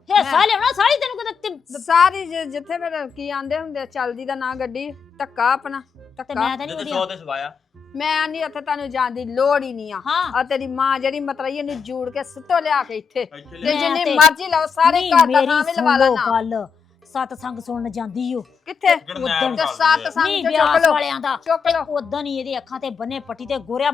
ਫੇਰ ਸਾਲੇ ਹੋਣਾ ਸਾਲੀ ਤੈਨੂੰ ਕਿਤੇ ਸਾਰੀ ਜਿ- ਜਿੱਥੇ ਫਿਰ ਕੀ ਆਂਦੇ ਹੁੰਦੇ ਆ, ਚੱਲਦੀ ਦਾ ਨਾਂ ਗੱਡੀ ਧੱਕਾ ਆਪਣਾ ਧੱਕਾ। ਮੈਂ ਤਾਂ ਨਹੀਂ ਉਹਦੀ ਸੌ ਤੇ ਸਵਾਇਆ। ਮੈਂ ਨਹੀਂ ਉੱਥੇ ਤੁਹਾਨੂੰ ਜਾਣ ਦੀ ਲੋੜ ਹੀ ਨਹੀਂ ਆ। ਹਾਂ। ਆ ਤੇਰੀ ਮਾਂ ਜਿਹੜੀ ਮਤਰਈ ਇਹਨੂੰ ਜੂੜ ਕੇ ਸੁੱਟੋ ਲਿਆ ਕੇ ਇੱਥੇ। ਇੱਥੇ ਤੇ ਮੈਂ ਜਿੰਨੀ ਤੇ- ਮਰਜ਼ੀ ਲਾਓ ਸਾਰੇ ਨਹੀਂ, ਘਰ ਦਾ ਮੇਰੀ ਨਾਮ ਹੀ ਸੁਣ ਲਵਾ ਲਓ ਲੈਣਾ ਗੱਲ। ਸਤਸੰਗ ਸੁਣਨ ਜਾਂਦੀ ਓ। ਕਿੱਥੇ? ਗਰਨੈਲ ਤੇ ਸੱਤ। ਸੰਗ ਨਹੀਂ ਚੋਂ ਵਿਆਹ ਚੁੱਕ ਲਓ। ਵਾਲਿਆਂ ਦਾ। ਚੁੱਕ ਲਓ। ਉਦੋਂ ਨਹੀਂ ਇਹਦੇ ਅੱਖਾਂ ਤੇ ਬੰਨੇ ਪੱਟੀ ਤੇ ਗੋਰਿਆ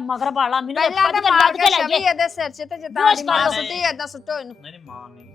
ਮਗਰ ਵਾਲਾ ਮੈਨੂੰ ਤਾਂ ਪਹਿਲਾਂ ਫੜ ਤੇ ਕੇ ਮਾਰ ਕੇ ਕੇ ਲੈ ਛਵੀ ਗਏ ਇਹਦੇ ਸਿਰ 'ਚ ਤੇ ਜਿੱਦਾਂ ਦੀ ਮਾਂ। ਸੁੱਟੀ ਏਦਾਂ ਸੁੱਟੋ ਇਹਨੂੰ। ਨਹੀਂ ਨਹੀਂ ਮਾਂ ਨਹੀਂ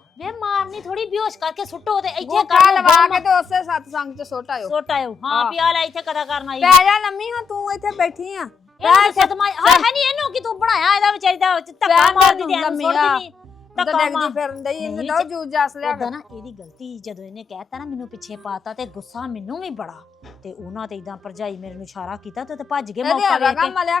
ਵੇ ਮਾਰਨੀ ਥੋੜੀ ਬੇਹੋਸ਼ ਕਰਕੇ ਸੁੱਟੋ ਤੇ ਇੱਥੇ ਕਰ ਲਵਾ ਕੇ ਤੇ ਉਸੇ ਸੱਤ ਸੰਗ 'ਚ ਸੁੱਟ ਆਇਓ। ਸੁੱਟ ਆਇਓ। ਹਾਂ ਹਾਂ। ਪਿਆ ਲੈ ਇੱਥੇ ਕਦਾ ਕਰਨ ਆਈ ਪੈ ਜਾ ਲੰਮੀ ਹਾਂ ਤੂੰ ਇੱਥੇ ਬੈਠੀ ਆ। ਇਹ ਸਦਮਾ ਹਾਂ ਹੈ ਨਹੀਂ ਇਹਨੂੰ ਕਿ ਤੂੰ ਬਣਾਇਆ ਇਹਦਾ ਵਿਚਾਰੀ ਦਾ ਧੱਕਾ ਪੈਰ ਮਾਰਦੀ ਤੇ ਇਹਨੂੰ ਲੰਮੀ। ਦਿੰਦੀ ਤਾਂ ਧੱਕਾ ਡੈਗਦੀ ਮਾਰ ਫਿਰਨ ਦਈ ਇਹਨੂੰ ਨਹੀਂ ਦੋ ਜੂਸ ਜਾਸ ਲਿਆ ਉਦਾਂ ਨਾ ਇਹਦੀ ਗਲਤੀ ਜਦੋਂ ਇਹਨੇ ਕਹਿਤਾ ਨਾ ਮੈਨੂੰ ਪਿੱਛੇ ਪਾਤਾ ਤੇ ਗੁੱਸਾ ਮੈਨੂੰ ਵੀ ਬੜਾ। ਤੇ ਉਹਨਾਂ ਤੇ ਇਦਾਂ ਭਰਜਾਈ ਮੇਰੇ ਨੂੰ ਇਸ਼ਾਰਾ ਕੀਤਾ ਤੇ ਉਹ ਤੇ ਭੱਜ ਗਏ ਇਹਦੇ ਮੌਕਾ ਵੇਖ ਰਗਾ ਕੇ ਮਲਿਆ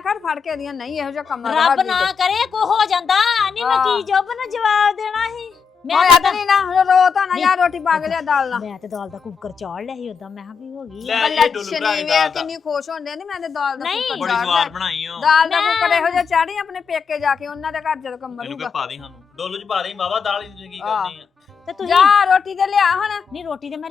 ਕਰ ਫੜ ਕੇ ਦੀਆਂ ਨਹੀਂ ਇਹੋ ਜਿਹਾ ਕੰਮ ਰੱਬ ਨਾ ਕਰੇ ਕੋ ਹੋ ਜਾਂਦਾ। ਨਹੀਂ ਮੈਂ ਹਾਂ। ਕੀ ਜੋਬ ਨੂੰ ਜਵਾਬ ਦੇਣਾ ਸੀ? ਮੈਂ ਹੋਇਆ ਤਾਂ ਨਹੀਂ ਨਾ ਰੋ ਤਾਂ ਨਾ। ਯਾਰ ਰੋਟੀ ਪਾ ਕੇ ਲਿਆ ਦਾਲ ਨਾਲ। ਮੈਂ ਤੇ ਦਾਲ ਦਾ ਕੁੱਕਰ ਚਾੜ ਲਿਆ ਸੀ ਉਦਾਂ ਮੈਂ ਕਿਹਾ ਵੀ ਹੋ ਗਈ। ਲੈ ਬੱਲੇ ਇਹ ਡੁੱਲੂ ਕੇ ਦਾਲ ਦਾ ਕਿੰਨੀ ਖੁਸ਼ ਹੁੰਦੇ ਨਹੀਂ ਮੈਂ ਤੇ ਦਾਲ ਦਾ ਨਹੀਂ। ਕੁੱਕਰ ਬੜੀ ਚਾੜ ਸਵਾਦ ਲਿਆ। ਬਣਾਈ ਓ। ਦਾਲ ਦਾ ਮੈਂ- ਕੁੱਕਰ ਇਹੋ ਜਿਹਾ ਚਾੜੀ ਆਪਣੇ ਪੇਕੇ ਜਾ ਕੇ ਉਹਨਾਂ ਦੇ ਘਰ ਜਦੋਂ ਕੰਮ ਇਹਨੂੰ ਕਿ ਪਾ ਦੇ ਸਾਨੂੰ। ਡੋਲੂ ਚ ਪਾ ਦੇ ਬਾਬਾ ਦਾਲ ਹੀ ਕੀ ਹਾਂ। ਕਰਨੀ ਆ? ਤੇ ਤੁਸੀਂ ਜਾ ਰੋਟੀ ਤੇ ਲਿਆ ਹੁਣ। ਨਹੀਂ ਰੋਟੀ ਤੇ ਮੈਂ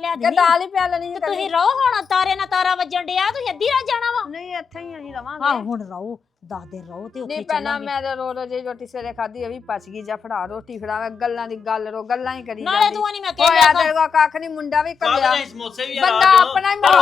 ਲਿਆ ਕਿ ਦੇਣੀ ਦਾਲ ਹੀ ਪਿਆ ਲੈਣੀ ਤੇ ਤੁਸੀਂ ਰਹੋ ਹੁਣ ਤਾਰੇ ਨਾਲ ਤਾਰਾ ਵੱਜਣ ਡਿਆ ਤੁਸੀਂ ਅੱਧੀ ਰਾਤ ਜਾਣਾ ਵਾ। ਨਹੀਂ ਇੱਥੇ ਹੀ ਅਸੀਂ ਹਾਂ ਰਵਾਂਗੇ ਹੁਣ ਰਹੋ। 10 ਦਿਨ ਰਹੋ ਤੇ ਉੱਥੇ ਨਹੀਂ ਪਹਿਲਾਂ ਚੱਲਾਂਗੇ ਮੈਂ ਤੇ ਰੋ ਰੋ ਜਿਹੀ ਰੋਟੀ ਸਵੇਰੇ ਖਾਧੀ ਉਹ ਵੀ ਪਚ ਗਈ ਜਾ ਫੜਾ ਰੋਟੀ ਫੜਾ ਗੱਲਾਂ ਦੀ ਗੱਲ ਰੋ ਗੱਲਾਂ ਹੀ ਕਰੀ ਨਾਲੇ ਤੂੰ ਨਹੀਂ ਮੈਂ ਹੋਇਆ ਕਹਿ ਤੇਰੇ ਕੋਲ ਕੱਖ ਨਹੀਂ ਮੁੰਡਾ ਵੀ ਕਾਹਦੇ ਕੱਲਿਆ ਨਹੀਂ ਸਮੋਸੇ ਵੀ ਆ ਬੰਦਾ। ਆਪਣਾ ਹੀ ਪਰ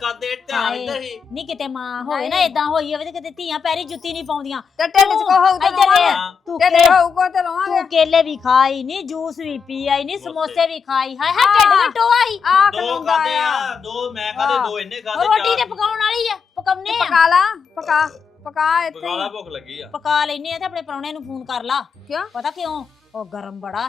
ਕਾਦੇ ਧਿਆਨ ਹਾਏ। ਇੱਧਰ ਹੀ ਨਹੀਂ ਕਿਤੇ ਮਾਂ ਹੋਵੇ ਨਾ ਨਹੀਂ। ਇਦਾਂ ਹੋਈ ਹੋਵੇ ਤੇ ਕਿਤੇ ਧੀਆਂ ਪੈਰੀ ਜੁੱਤੀ ਨਹੀਂ ਪਾਉਂਦੀਆਂ ਤੇ ਢਿੱਡ 'ਚ ਕੋ ਹੋਊ ਤੇ ਇੱਧਰ ਰਵਾਂਗੇ ਵੇਖ, ਹਾਂ। ਤੂੰ ਢਿੱਡ ਕੇ- ਹੋਊਗਾ ਤੇ ਰਵਾਂਗੇ ਤੂੰ ਕੇਲੇ ਵੀ ਖਾਈ ਨਹੀਂ ਜੂਸ ਵੀ ਪੀ ਆਈ ਨਹੀਂ ਸਮੋਸੇ। ਵੀ ਖਾਈ ਹਾਏ ਹਾਏ ਢਿੱਡ। ਵੀ ਟੋਆ ਹੀ ਆਹ ਦੋ ਖਲੋਂਦਾ ਖਾਦੇ ਆ ਆ ਦੋ ਮੈਂ ਖਾਦੇ ਹਾਂ। ਦੋ ਇਹਨੇ ਖਾਦੇ ਰੋਟੀ ਤੇ ਪਕਾਉਣ ਵਾਲੀ ਆ ਪਕਾਉਨੇ ਆ ਪਕਾ ਲਾ ਪਕਾ ਪਕਾ ਇੱਥੇ ਪਕਾਲਾ ਹੀ। ਭੁੱਖ ਲੱਗੀ ਆ ਪਕਾ ਲੈਨੇ ਆ ਤੇ ਆਪਣੇ ਪਰੌਣੇ ਨੂੰ ਫੋਨ ਕਰ ਲਾ ਕਿਉਂ ਪਤਾ ਕਿਉਂ ਉਹ ਗਰਮ ਬੜਾ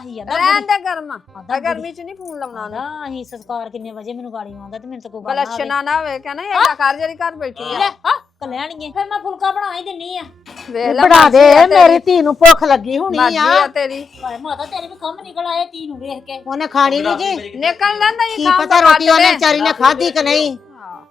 ਹੀ ਜਾਂਦਾ ਰਹਿਣ ਦੇ ਗਰਮ। ਆ ਗਰਮੀ 'ਚ ਨਹੀਂ ਫੋਨ ਲਾਉਣਾ ਆਂਦਾ ਅਸੀਂ ਸੰਸਕਾਰ ਕਿੰਨੇ ਵਜੇ ਮੈਨੂੰ ਗਾੜੀ ਆਉਂਦਾ ਤੇ ਮੈਨੂੰ ਤਾਂ ਕੋਈ ਗੱਲ ਨਾ ਬਲਸ਼ਨਾ ਨਾ ਹੋਵੇ ਕਹਿੰਦਾ ਇਹ ਘਰ ਜਿਹੜੀ ਘਰ ਬੈਠੀ ਆ। ਲੈ ਆ ਕਲਿਆਣੀਏ ਫਿਰ ਮੈਂ ਫੁਲਕਾ ਬਣਾ ਹੀ ਦਿੰਨੀ ਆ। ਵੇਖ ਲੈ ਬਣਾ ਮਰਜ਼ੀ ਦੇ ਆ ਮੇਰੀ ਧੀ ਨੂੰ ਭੁੱਖ ਲੱਗੀ ਹੋਣੀ ਮਰਜ਼ੀ ਆ। ਆ ਤੇਰੀ। ਮਾਤਾ ਤੇਰੇ ਵੀ ਕੰਮ ਨਿਕਲ ਆਏ ਤੀ ਨੂੰ ਵੇਖ ਕੇ। ਉਹਨੇ ਖਾਣੀ ਨਹੀਂ ਜੀ? ਨਿਕਲ ਲੈਂਦਾ ਹੀ ਕੀ ਪਤਾ ਰੋਟੀ ਉਹਨੇ ਵਿਚਾਰੀ ਨੇ ਖਾਧੀ ਕਿ ਨਹੀਂ?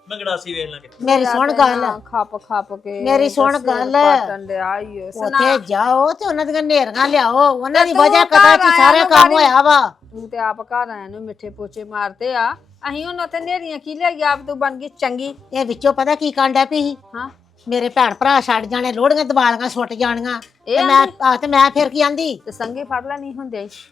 ਮੈਂ ਗੜਾਸੀ ਵੇਖ ਲਾਂਗੇ? ਮੇਰੀ ਸੁਣ ਗੱਲ। ਖੱਪ ਖੱਪ ਕੇ ਮੇਰੀ ਸੁਣ ਗੱਲ। ਪਾਟਣ ਦੇ ਆਈਓ ਸੁਣਾ। ਉੱਥੇ ਜਾਓ ਤੇ ਉਹਨਾਂ ਦੀਆਂ ਨੇਰੀਆਂ ਲਿਆਓ। ਉਹਨਾਂ ਦੀ ਤੂੰ ਵਜ੍ਹਾ ਕਦਾ ਚ ਆਇਆ ਸਾਰੇ ਕੰਮ ਹੋਇਆ ਵਾ। ਤੂੰ ਤੇ ਆਪ ਘਰ ਆਇਆ ਨੂੰ ਮਿੱਠੇ ਪੋਚੇ ਮਾਰਦੇ ਆ। ਅਸੀਂ ਹੁਣ ਉੱਥੇ ਨੇਰੀਆਂ ਕੀ ਲਿਆਈ ਆਪ ਤੂੰ ਬਣ ਗਈ ਚੰਗੀ। ਇਹ ਵਿੱਚੋਂ ਪਤਾ ਕੀ ਕਾਂਡਾ ਪਈ ਸੀ ਹਾਂ। ਮੇਰੇ ਭੈਣ ਭਰਾ ਛੱਡ ਜਾਣੇ ਲੋੜੀਆਂ ਦਬਾਲੀਆਂ ਸੁੱਟ ਜਾਣੀਆਂ। ਇਹ ਤੇ ਮੈਂ ਆ ਤੇ ਮੈਂ ਫਿਰ ਕੀ ਆਂਦੀ? ਤੇ ਸੰਗੇ ਫੜ ਲੈ ਨਹੀਂ ਹੁੰਦੇ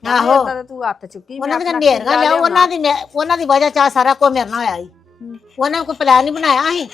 ਆਹੋ। ਤਾਂ ਤੂੰ ਹੱਥ ਚੁੱਕੀ ਉਹਨਾਂ ਮੈਂ ਦੀਆਂ ਆਪਣਾ ਨੇਰੀਆਂ ਲਿਆਓ। ਉਹਨਾਂ ਦੀ ਉਹਨਾਂ ਦੀ ਵਜ੍ਹਾ ਚ ਆਹ ਸਾਰਾ ਕੁਝ ਮੇਰੇ ਨਾਲ ਹੋਇਆ ਸੀ ਹੂੰ। ਉਹਨਾਂ ਕੋਈ ਪਲਾਨ ਨਹੀਂ ਬਣਾਇਆ ਸੀ।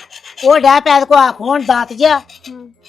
ਉਹ ਡੈ ਪੈਦ ਕੋ ਆ ਖੋਣ ਦਾਤ ਜਿਆ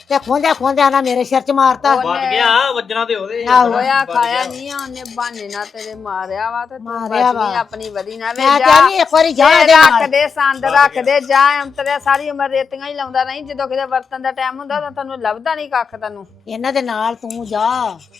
ਤੇ ਖੋਂਦਿਆ ਖੋਂਦਿਆ ਨਾ ਮੇਰੇ ਸਿਰ ਚ ਮਾਰਤਾ। ਵੱਜ ਗਿਆ ਵੱਜਣਾ ਤੇ ਉਹਦੇ ਹੀ ਆ। ਹੋਇਆ ਵੱਜ ਖਾਇਆ ਗਿਆ। ਨਹੀਂ ਆ ਉਹਨੇ ਬਹਾਨੇ ਨਾਲ ਤੇਰੇ ਮਾਰਿਆ ਵਾ ਤੇ ਤੂੰ ਮਾਰਿਆ ਬਚ ਗਈ ਵਾ। ਆਪਣੀ ਵਦੀ ਨਾ ਵੇ ਮੈਂ ਜਾ ਕਿਹਾ ਵੀ ਇੱਕ ਵਾਰੀ ਜਾ ਜੇ ਇਹਦੇ ਰੱਖ ਨਾਲ। ਦੇ ਸੰਦ ਰੱਖ ਦੇ ਜਾ ਅੰਤਰੇ ਸਾਰੀ ਉਮਰ ਰੇਤੀਆਂ ਹੀ ਲਾਉਂਦਾ ਨਹੀਂ ਜਦੋਂ ਕਿਤੇ ਵਰਤਨ ਦਾ ਟਾਈਮ ਹੁੰਦਾ ਤਾਂ ਤੈਨੂੰ ਲੱਭਦਾ ਨਹੀਂ ਕੱਖ ਤੈਨੂੰ। ਇਹਨਾਂ ਦੇ ਨਾਲ ਤੂੰ ਜਾ।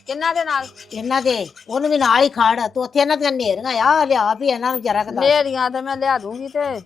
ਕਿੰਨਾ ਦੇ ਨਾਲ? ਇਹਨਾਂ ਦੇ। ਉਹਨੂੰ ਵੀ ਨਾਲ ਹੀ ਖੜ। ਤੂੰ ਉੱਥੇ ਇਹਨਾਂ ਦੀਆਂ ਨੇਰੀਆਂ ਆ ਲਿਆ ਵੀ ਇਹਨਾਂ ਨੂੰ ਜਰਾ ਕਦਾ ਨੇਰੀਆਂ ਤੇ ਮੈਂ ਲਿਆ ਦੂੰਗੀ ਤੇ।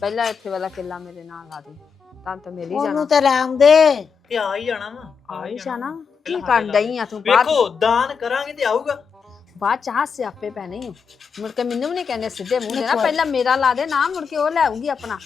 ਪਹਿਲਾਂ ਇੱਥੇ ਵਾਲਾ ਕਿੱਲਾ ਮੇਰੇ ਨਾਲ ਲਾ ਦੇ। ਤਾਂ ਤਾਂ ਮੇਰੀ ਜਾਣਾ ਉਹਨੂੰ ਤੇ ਰਹਿਮ ਦੇ। ਤੇ ਆ ਹੀ ਜਾਣਾ ਵਾ। ਆਈ ਜਾਣਾ। ਕੀ ਕਰਨ ਡਈ ਆ ਤੂੰ? ਬਾਅਦ ਵੇਖੋ ਦਾਨ ਕਰਾਂਗੇ ਤੇ ਆਊਗਾ। ਬਾਅਦ ਚ ਹਾਸੇ ਆਪੇ ਪੈਣੇ ਹੀ ਮੁੜ ਕੇ ਮੈਨੂੰ ਵੀ ਨਹੀਂ ਕਹਿੰਦੇ ਸਿੱਧੇ ਮੂੰਹ ਦੇ ਨਾ। ਪਹਿਲਾਂ ਮੇਰਾ ਲਾ ਦੇ ਨਾ ਮੁੜ ਕੇ ਉਹ ਲੈ ਆਊਗੀ ਆਪਣਾ।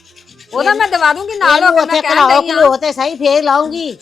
ਉਹਦਾ ਮੈਂ ਦਵਾ ਦੂੰਗੀ ਨਾਲ ਹੋ ਇਹਨੂੰ ਉੱਥੇ ਮੈਂ ਕਹਿ ਆ। ਘਲੋ ਤੇ ਸਹੀ ਫੇਰ ਲਾਉਂਗੀ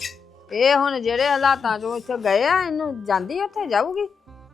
ਇਹ ਹੁਣ ਜਿਹੜੇ ਹਾਲਾਤਾਂ ਚੋਂ ਇੱਥੇ ਗਏ ਆ ਇਹਨੂੰ ਜਾਂਦੀ ਉੱਥੇ ਜਾਊਗੀ?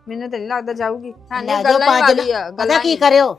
ਮੈਨੂੰ ਤਾਂ ਨਹੀਂ ਲੱਗਦਾ ਜਾਊਗੀ। ਹੈ ਲੈ ਨਹੀਂ ਜਾਓ ਗੱਲਾਂ ਹੀ ਵਾਲੀ ਆ ਨਾ- ਗੱਲਾਂ ਕੀ ਕਰਿਓ?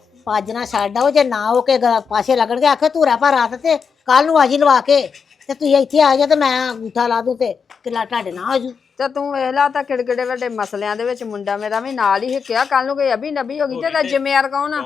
ਨਾ ਛੱਡ ਆਓ ਜੇ ਨਾ ਹੋ ਕੇ ਗ- ਪਾਸੇ ਲੱਗਣਗੇ ਆਖੇ ਧੂਰਾ ਭਾ ਰਾਤ ਤੇ ਕੱਲ ਨੂੰ ਆਜੀ ਲਵਾ ਕੇ ਤੇ ਤੁਸੀਂ ਇੱਥੇ ਆ ਜਾ ਤੇ ਮੈਂ ਅੰਗੂਠਾ ਲਾ ਦੂੰ ਤੇ ਕਿਲਾ ਤੁਹਾਡੇ ਨਾਲ ਆਜੂ। ਤੇ ਤੂੰ ਵੇਖ ਲਾ ਤਾਂ ਕਿੜਕਿੜੇ ਵੱਡੇ ਮਸਲਿਆਂ ਦੇ ਵਿੱਚ ਮੁੰਡਾ ਮੇਰਾ ਵੀ ਨਾਲ ਹੀ ਹਿੱਕਿਆ ਕੱਲ ਨੂੰ ਕੋਈ ਅਭੀ ਨਬੀ ਹੋ ਗਈ ਤੇ ਇਹਦਾ ਜ਼ਿੰਮੇਵਾਰ ਕੌਣ ਆ?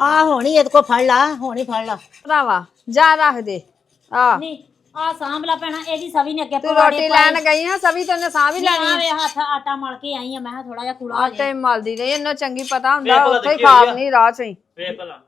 ਆ? ਹੋਣੀ ਇਹਦੇ ਕੋ ਫੜ ਲਾ ਹੋਣੀ ਫੜ ਲਾ। ਭਰਾਵਾ ਜਾ ਰੱਖ ਦੇ। ਆ ਨਹੀਂ ਆ ਸਾਂਭਲਾ ਪੈਣਾ ਇਹਦੀ ਸਵੀ ਨੇ ਅੱਗੇ ਤੂੰ ਰੋਟੀ ਲੈਣ ਗਈ ਆ ਸਭੀ ਤੈਨੂੰ ਸਾਹ ਵੀ ਲੈਣੀ ਆਵੇ ਹੱਥ ਆਟਾ ਮਲ ਕੇ ਆਈ ਆ ਮੈਂ ਕਿਹਾ ਥੋੜਾ ਜਿਹਾ ਕੁੜਾ ਹੋ ਜਾਏ ਆਟੇ ਮਲਦੀ ਰਹੀ ਇਹਨੂੰ ਚੰਗੀ ਪਤਾ ਹੁੰਦਾ ਉੱਥੇ ਹੀ ਦੇਖੀ ਹੋਈ ਖਾ ਆ। ਨਹੀਂ ਰਾਹ ਚ ਹੀ। ਵੇ ਭਲਾ।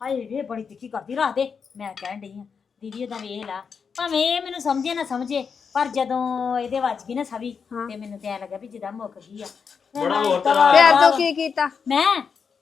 ਹਾਏ ਵੇ ਬੜੀ ਤਿੱਖੀ ਕਰਦੀ ਰੱਖ ਦੇ। ਮੈਂ ਕਹਿਣ ਡਈ ਆ। ਦੀਦੀ ਉਹਦਾ ਵੇਖ ਲਾ। ਭਾਵੇਂ ਇਹ ਮੈਨੂੰ ਸਮਝੇ ਨਾ ਸਮਝੇ ਪਰ ਜਦੋਂ ਇਹਦੇ ਵੱਜ ਗਈ ਨਾ ਸਵੀ ਤੇ ਮੈਨੂੰ ਤੇ ਐ ਲੱਗਾ ਵੀ ਜਿੱਦਾਂ ਮੁੱਕ ਗਈ ਆ। ਮੈਂ ਬੜਾ ਨਾ ਹੋਰ ਇੱਦਾਂ ਤਰ੍ਹਾਂ ਫਿਰ ਵਾਹ- ਤੂੰ ਕੀ ਕੀਤਾ? ਮੈਂ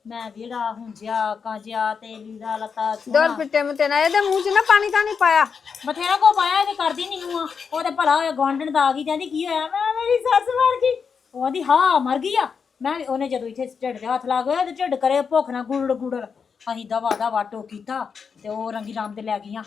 ਮੈਂ ਜਿਹੜਾ ਹੁੰਜਿਆ ਕਾਂਜਿਆ ਤੇ ਲੀੜਾ ਲਤਾ ਦੋਰ ਪਿੱਟੇ ਮੁੱਤੇ ਨਾ ਇਹਦੇ ਮੂੰਹ 'ਚ ਨਾ ਪਾਣੀ ਤਾਂ ਨਹੀਂ ਪਾਇਆ। ਬਥੇਰਾ ਕੋ ਪਾਇਆ ਇਹਦੇ ਕਰਦੀ ਨਹੀਂ ਹੂੰ ਉਹਦੇ ਭਲਾ ਹੋਇਆ ਗਵਾਂਢਣ ਦਾ ਆ ਗਈ ਕਹਿੰਦੀ ਕੀ ਹੋਇਆ? ਮੈਂ ਮੇਰੀ ਸੱਸ ਮਰ ਗਈ। ਉਹਦੀ ਹਾਂ ਮਰ ਗਈ ਆ। ਮੈਂ ਉਹਨੇ ਜਦੋਂ ਇੱਥੇ ਢਿੱਡ ਤੇ ਹੱਥ ਲਾ ਗਿਆ ਤੇ ਢਿੱਡ ਕਰੇ ਭੁੱਖ ਨਾਲ ਗੁੜੜ ਗੁੜੜ ਅਸੀਂ ਦਵਾ ਦਾ ਵਾਟੋ ਕੀਤਾ ਤੇ ਉਹ ਰੰਗੀ ਰਾਮ ਤੇ ਲੈ ਗਈਆਂ।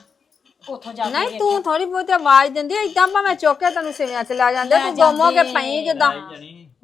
ਉੱਥੋਂ ਜਾ ਕੇ ਨਹੀਂ ਤੂੰ ਥੋੜੀ ਬਹੁਤੀ ਆਵਾਜ਼ ਦਿੰਦੀ ਇਦਾਂ ਭਾਵੇਂ ਚੁੱਕ ਕੇ ਤੈਨੂੰ ਸਿਵਿਆਂ 'ਚ ਲੈ ਜਾਂਦੇ ਤੂੰ ਗੁੰਮ ਹੋ ਕੇ ਪਈ ਜਿੱਦਾਂ।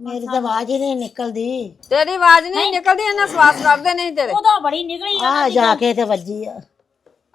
ਮੇਰੀ ਤਾਂ ਆਵਾਜ਼ ਹੀ ਨਹੀਂ ਨਿਕਲਦੀ। ਤੇਰੀ ਆਵਾਜ਼ ਨਹੀਂ ਨਿਕਲਦੀ ਇਹਨਾਂ ਸਵਾਸ ਕਰਦੇ ਨਹੀਂ ਤੇਰੇ। ਉਦੋਂ ਬੜੀ ਨਿਕਲੀ ਆ ਆ ਜਾ ਕੇ ਤੇ ਵੱਜੀ ਆ।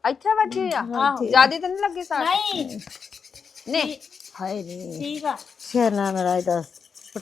ਇੱਥੇ ਵੱਜੀ ਆ? ਜਿਆਦੀ ਤਾਂ ਨਹੀਂ ਲੱਗੀ ਸਾਰ ਨਹੀਂ। ਨਹੀਂ। ਹਾਏ ਨੀ। ਠੀਕ ਆ। ਸਿਰ ਨਾ ਮੇਰਾ ਇਹਦਾ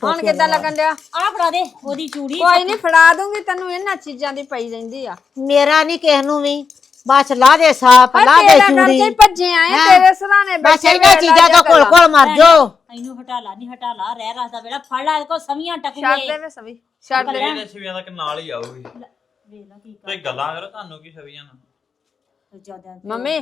ਹੁਣ ਕਿੱਦਾਂ ਲੱਗਣ ਡਿਆ? ਆ ਫੜਾ ਦੇ ਉਹਦੀ ਚੂੜੀ ਕੋਈ ਨਹੀਂ ਫੜਾ ਦੂੰਗੀ ਤੈਨੂੰ ਇਹਨਾਂ ਚੀਜ਼ਾਂ ਦੀ ਪਈ ਰਹਿੰਦੀ ਆ। ਮੇਰਾ ਨਹੀਂ ਕਿਸ ਨੂੰ ਵੀ। ਬਸ ਲਾ ਦੇ ਸਾਪ ਲਾ ਦੇ ਚੂੜੀ। ਕਰਕੇ ਹੀ ਭੱਜੇ ਆਏ ਹੈਂ। ਤੇਰੇ ਸਰਾਣੇ ਬਸ ਇਹਨਾਂ ਚੀਜ਼ਾਂ ਤੋਂ ਕੋਲ ਕੋਲ ਮਰ ਜੋ। ਇਹਨੂੰ ਹਟਾਲਾ ਨਹੀਂ ਹਟਾਲਾ ਰਹਿ ਰਸਦਾ ਵੇੜਾ ਫੜ ਲੈ ਕੋ ਸਮੀਆਂ ਛੱਡ ਟਕੂਏ ਦੇ ਵੇ ਸਭੀ ਛੱਡ ਦੇ। ਇਹਦੇ ਛਵੀਆਂ ਤੱਕ ਨਾਲ ਹੀ ਆਊਗੀ। ਵੇਖ ਲਾ ਕੀ ਤੇ ਗੱਲਾਂ ਕਰੋ ਤੁਹਾਨੂੰ ਕੀ ਛਵੀਆਂ ਨਾਲ ਜ਼ਿਆਦਾ ਮੰਮੀ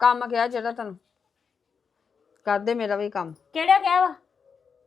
ਕੰਮ ਕਿਹਾ ਜਿਹੜਾ ਤੈਨੂੰ? ਕਰ ਦੇ ਮੇਰਾ ਵੀ ਕੰਮ। ਕਿਹੜਾ ਕਿਹਾ ਵਾ?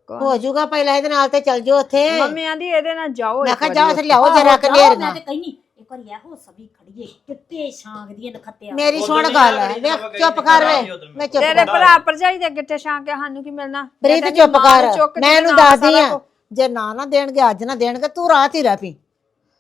ਹੋ ਜਾਊਗਾ ਪਹਿਲਾਂ ਇਹਦੇ ਨਾਲ ਤੇ ਚੱਲ ਜਾਓ ਉੱਥੇ। ਮੰਮੀ ਆਂਦੀ ਇਹਦੇ ਨਾਲ ਜਾਓ ਮੈਂ ਕਿਹਾ ਵਾਰੀ। ਜਾ ਉੱਥੇ ਲਿਆਓ ਜਰਾ ਜਾਓ, ਕਨੇਰ ਮੈਂ ਤੇ ਕਹਿੰਨੀ ਇੱਕ ਵਾਰੀ ਇਹੋ ਸਭੀ ਖੜੀਏ ਕਿੱਤੇ ਛਾਂਗ ਦੀਆਂ ਨਖੱਤਿਆ ਮੇਰੀ ਉਧਰ ਸੁਣ ਨੀ ਗੱਲ ਨਾ ਕਰੀ ਵੇਖ ਜਦੋਂ ਚੁੱਪ ਗਈ ਕਰ ਸੀ ਵੇ ਉਧਰ ਮੈਂ ਚੁੱਪ ਤੇਰੇ ਭਰਾ ਭਰਜਾਈ ਦੇ ਗਿੱਟੇ ਛਾਂ ਕੇ ਸਾਨੂੰ ਕੀ ਮਿਲਣਾ? ਪ੍ਰੀਤ ਤੇਰੀ ਚੁੱਪ ਮਾਂ ਕਰ। ਚੁੱਕ ਮੈਂ ਇਹਨੂੰ ਦਿੱਤਾ ਦੱਸਦੀ ਸਾਰਾ ਆ ਜੇ ਨਾ ਨਾ ਦੇਣਗੇ ਅੱਜ ਨਾ ਦੇਣਗੇ ਤੂੰ ਰਾਤ ਹੀ ਰਹਿ ਪਈ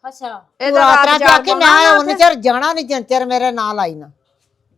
ਅੱਛਾ। ਤੂੰ ਇਹਦਾ ਰਾਤ ਰਾਤ ਰਾਤ ਆ ਕੇ ਜਾਗਣਾ ਮੈਂ ਨਾ ਉਹਨੇ ਚਿਰ ਜਾਣਾ ਨਹੀਂ ਜਿੰਨ ਚਿਰ ਮੇਰੇ ਨਾਲ ਆਈ ਨਾ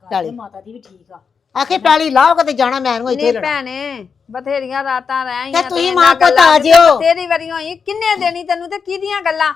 ਗੱਲ ਤੇ ਮਾਤਾ ਦੀ ਵੀ ਠੀਕ ਆ। ਆਖੇ ਪੈਲੀ ਲਾਓ ਕਿਤੇ ਜਾਣਾ ਮੈਂ ਇਹਨੂੰ ਇੱਥੇ ਨਹੀਂ ਲੈਣਾ। ਭੈਣੇ ਬਥੇਰੀਆਂ ਰਾਤਾਂ ਰਹਿ ਆਈਆਂ ਤੇ ਤੁਸੀਂ ਇਹਨਾਂ ਮਾਂ ਪੁੱਤ ਗੱਲਾਂ ਆ ਚ, ਜਿਓ। ਤੇਰੀ ਵਾਰੀ ਹੋਈ ਕਿੰਨੇ ਦੇਣੀ ਤੈਨੂੰ ਤੇ ਕਿਹਦੀਆਂ ਗੱਲਾਂ?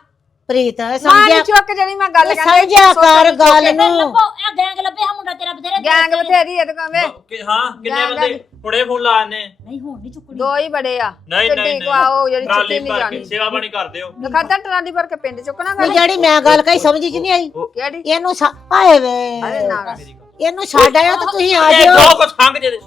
ਪ੍ਰੀਤ ਮਾਂ ਸਮਝਿਆ ਨੂੰ ਚੁੱਕ ਜਿਹੜੀ ਮੈਂ ਗੱਲ ਤੇ ਕਰਦੀ ਸਮਝਿਆ ਕਰ ਗੱਲ ਨੂੰ। ਲੱਭੋ ਇਹ ਗੈਂਗ ਲੱਭੇ ਮੁੰਡਾ ਤੇਰਾ ਬਥੇਰੇ ਗੈਂਗ ਬਥੇਰੀ ਇਹਦੇ ਕੋਵੇਂ ਕਿ ਹਾਂ ਕਿੰਨੇ ਬੰਦੇ? ਹੁਣੇ ਫੋਨ ਲਾਣੇ ਨਹੀਂ ਹੁਣ ਨਹੀਂ ਚੁੱਕਣੀ। ਦੋ ਹੀ ਬੜੇ ਆ। ਨਹੀਂ ਗੱਡੀ ਨਹੀਂ। ਕੋ ਆਓ ਜਿਹੜੀ ਟਰਾਲੀ ਚੁੱਕੀ ਨਹੀਂ ਭਰ ਜਾਣੀ। ਕੇ ਸੇਵਾ ਪਾਣੀ ਕਰਦੇ ਹੋ ਖਾਤਾ ਟਰਾਲੀ ਭਰ ਕੇ ਪਿੰਡ ਚੁੱਕਣਾ ਗੱਲ? ਜਿਹੜੀ ਮੈਂ ਗੱਲ ਕਹੀ ਸਮਝ ਚ ਨਹੀਂ ਆਈ? ਕਿਹੜੀ? ਇਹਨੂੰ ਹਾਏ ਵੇ। ਅਰੇ ਨਾ। ਇਹਨੂੰ ਛੱਡ ਆਇਓ ਤੇ ਤੁਸੀਂ ਆ ਜਿਓ। ਜੋ ਕੁਛ ਸੰਗ ਜੇ ਬੰਦੇ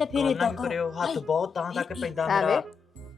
ਤੇ ਫਿਰ ਗੱਲ ਏਦਾਂ ਕਰਿਓ ਹੱਥ ਬਹੁਤ ਤਾਂ ਤੱਕ ਪੈਂਦਾ ਮੇਰਾ।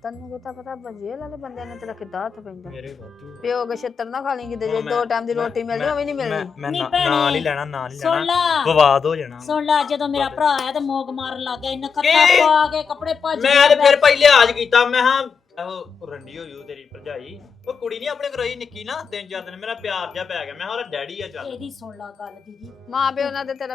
ਤੈਨੂੰ ਕੀ ਤਾਂ ਪਤਾ ਬਜੇਲ ਵਾਲੇ ਬੰਦੇ ਨੇ ਤੇਰਾ ਕਿੱਦਾਂ ਹੱਥ ਪੈਂਦਾ। ਮੇਰੇ ਵਾਧੂ ਪਿਓ ਕੇ ਛਿੱਤਰ ਨਾ ਖਾ ਲਈ ਕਿਤੇ ਜੇ ਦੋ ਟਾਈਮ ਦੀ ਮੈਂ- ਰੋਟੀ ਮਿਲਦੀ ਮੈਂ- ਉਹ ਵੀ ਨਹੀਂ ਮਿਲਣੀ ਮੈਂ ਨਹੀਂ ਨਾ- ਭੈਣੇ, ਨਾਂ ਨਹੀਂ ਲੈਣਾ ਨਾਂ ਨਹੀਂ ਸੁਣ ਲੈਣਾ। ਲਾ। ਵਿਵਾਦ ਹੋ ਜਾਣਾ। ਸੁਣ ਲੈ ਜਦੋਂ ਮੇਰਾ ਭਰਾ ਆਇਆ ਤੇ ਮੋਗ ਮਾਰਨ ਲੱਗ ਗਿਆ ਇਹਨੇ ਖੱਤਾ ਕੀ? ਪਾ ਕੇ ਕੱਪੜੇ ਭੱਜ ਮੈਂ ਤੇ ਫਿਰ ਪਹਿਲੇ ਆਜ ਕੀਤਾ ਮੈਂ ਹਾਂ ਉਹ ਰੰਡੀ ਹੋ ਜੂ ਤੇਰੀ ਭਰਜਾਈ। ਉਹ ਕੁੜੀ ਨਹੀਂ ਆਪਣੇ ਘਰੋਂ ਹੀ ਨਿੱਕੀ ਨਾ? ਤਿੰਨ ਚਾਰ ਦਿਨ ਮੇਰਾ ਪਿਆਰ ਜਿਹਾ ਪੈ ਗਿਆ। ਮੈਂ ਉਹਦਾ ਡੈਡੀ ਆ ਚੱਲ। ਇਹਦੀ ਸੁਣ ਲਾ ਗੱਲ ਦੀਦੀ। ਮਾਂ ਪਿਓ ਨਾਲ ਤੇ ਤੇਰਾ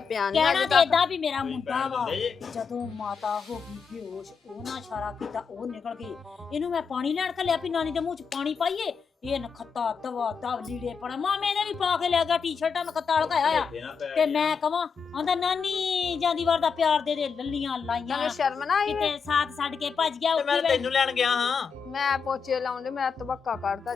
ਪਿਆਰ ਨਹੀਂ ਕਹਿਣਾ ਤੇ ਏਦਾਂ ਵੀ ਮੇਰਾ ਮੁੰਡਾ ਵਾ। ਜਦੋਂ ਮਾਤਾ ਹੋ ਗਈ ਬੇਹੋਸ਼ ਉਹ ਨਾ ਇਸ਼ਾਰਾ ਕੀਤਾ ਉਹ ਨਿਕਲ ਗਈ। ਇਹਨੂੰ ਮੈਂ ਪਾਣੀ ਲੈਣ ਘੱਲਿਆ ਵੀ ਨਾਨੀ ਦੇ ਮੂੰਹ 'ਚ ਪਾਣੀ ਪਾਈਏ। ਇਹ ਨਖੱਤਾ ਦਵਾ ਦਵ ਲੀੜੇ ਪਣਾ ਮਾਮੇ ਨੇ ਵੀ ਪਾ ਕੇ ਲੈ ਗਿਆ ਟੀ-ਸ਼ਰਟਾਂ ਨਖੱਤਾ ਲਗਾਇਆ ਆ ਤੇ। ਮੈਂ ਕਵਾਂ ਆਂਦਾ ਨਾਨੀ ਜਾਂਦੀ ਵਾਰ ਦਾ ਪਿਆਰ ਦੇ ਦੇ ਲੱਲੀਆਂ ਲਾਈਆਂ। ਤੈਨੂੰ ਸ਼ਰਮ ਨਾ ਆਈ। ਕਿਤੇ ਸਾਥ ਛੱਡ ਕੇ ਭੱਜ ਗਿਆ ਤੇ ਮੈਂ ਉੱਥੇ ਤੈਨੂੰ ਲੈਣ ਗਿਆ ਹਾਂ। ਮੈਂ ਪੋਚੇ ਲਾਉਂਦੇ ਮੇਰਾ ਤਬੱਕਾ ਕੱਢਦਾ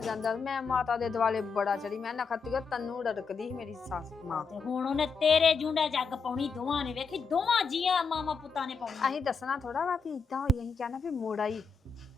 ਜਾਂਦਾ। ਮੈਂ ਮਾਤਾ ਦੇ ਦੁਆਲੇ ਬੜਾ ਚੜੀ ਮੈਂ ਨਾ ਖੱਤੀ ਤੈਨੂੰ ਡਰਕਦੀ ਸੀ ਮੇਰੀ ਸੱਸ ਮਾਂ। ਤੇ ਹੁਣ ਉਹਨੇ ਤੇਰੇ ਜੁੰਡੇ ਜੱਗ ਪਾਉਣੀ ਦੋਵਾਂ ਨੇ ਵੇਖੀ ਦੋਵਾਂ ਜੀਆਂ ਮਾਮਾ ਪੁੱਤਾਂ ਨੇ ਪਾਉਣੀ। ਅਸੀਂ ਦੱਸਣਾ ਥੋੜਾ ਵਾ ਕਿ ਇਦਾਂ ਹੋਈ ਅਸੀਂ ਕਹਿਣਾ ਵੀ ਮੋੜਾਈ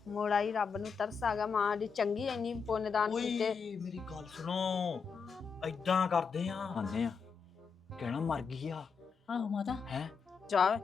ਮੋੜਾਈ ਰੱਬ ਨੂੰ ਤਰਸ ਆ ਗਿਆ ਮਾਂ ਦੀ ਚੰਗੀ ਇੰਨੀ ਪੁੰਨਦਾਨ ਕੀਤੇ। ਓਏ ਮੇਰੀ ਗੱਲ ਸੁਣੋ ਐਦਾਂ ਕਰਦੇ ਆ। ਆਂਦੇ ਆ ਕਹਿਣਾ ਮਰ ਗਈ ਆ। ਆਹੋ ਮਾਤਾ ਹੈ? ਜਾ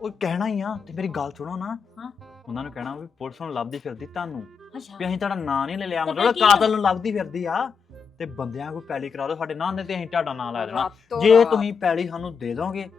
ਉਹ ਕਹਿਣਾ ਹੀ ਆ ਤੇ ਮੇਰੀ ਗੱਲ ਸੁਣੋ ਨਾ। ਹਾਂ। ਉਹਨਾਂ ਨੂੰ ਕਹਿਣਾ ਵੀ ਪੁਲਿਸ ਨੂੰ ਲੱਭਦੀ ਫਿਰਦੀ ਤੁਹਾਨੂੰ। ਅੱਛਾ। ਵੀ ਅਸੀਂ ਤੁਹਾਡਾ ਨਾਂ ਨਹੀਂ ਲੈ ਲਿਆ ਤੇ ਮਤਲਬ ਕੀ ਕਾਤਲ ਨੂੰ ਲੱਭਦੀ ਫਿਰਦੀ ਆ। ਤੇ ਬੰਦਿਆਂ ਕੋਈ ਪੈਲੀ ਕਰਾ ਦਿਓ ਸਾਡੇ ਨਾਂ ਦੇ ਤੇ ਅਸੀਂ ਤੁਹਾਡਾ ਨਾਂ ਲੈ ਦੇਣਾ। ਰਾਤੋਂ ਜੇ ਰਾਤ। ਤੁਸੀਂ ਪੈਲੀ ਸਾਨੂੰ ਦੇ ਦੋਗੇ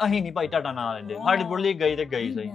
ਅਸੀਂ ਨਹੀਂ ਭਾਈ ਤੁਹਾਡਾ ਨਾਂ ਲੈਂਦੇ। ਸਾਡੀ ਬੁੜਲੀ ਗਈ ਤੇ ਗਈ ਸਹੀ।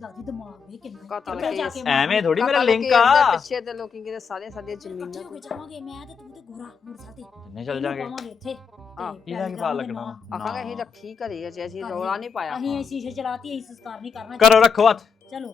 ਦਾ ਦੀ ਦਿਮਾਗ ਵੇ ਕਿੰਨਾ ਕਤਲ ਜਾ। ਕੇ? ਐਵੇਂ ਥੋੜੀ ਮੇਰਾ ਲਿੰਕ ਦੇ ਆ। ਪਿੱਛੇ ਤੇ ਲੋਕੀ ਕਿਤੇ ਸਾਰੇ ਇਕੱਠੇ ਜ਼ਮੀਨਾਂ ਹੋ ਕੇ ਜਾਵਾਂਗੇ ਮੈਂ ਤੇ ਤੂੰ ਤੇ ਗੋਰਾ ਮੋਟਰਸਾਈਕਲ ਤੇ। ਕਿੰਨੇ ਚੱਲ ਜਾਗੇ। ਪਾਵਾਂਗੇ ਹਾਂ। ਇਹਦਾ ਕੀ ਪਾ ਲੱਗਣਾ? ਆਖਾਂਗੇ ਅਸੀਂ ਨਾ। ਰੱਖੀ ਘਰੇ ਅਜੇ ਅਸੀਂ। ਰੌਲਾ ਨਹੀਂ ਪਾਇਆ। ਅਸੀਂ ਅਸੀਂ ਸ਼ੀਸ਼ੇ ਚਲਾਤੀ ਅਸੀਂ ਸੰਸਕਾਰ ਨਹੀਂ ਕਰਨਾ ਕਰੋ ਰੱਖੋ ਹੱਥ। ਚਲੋ।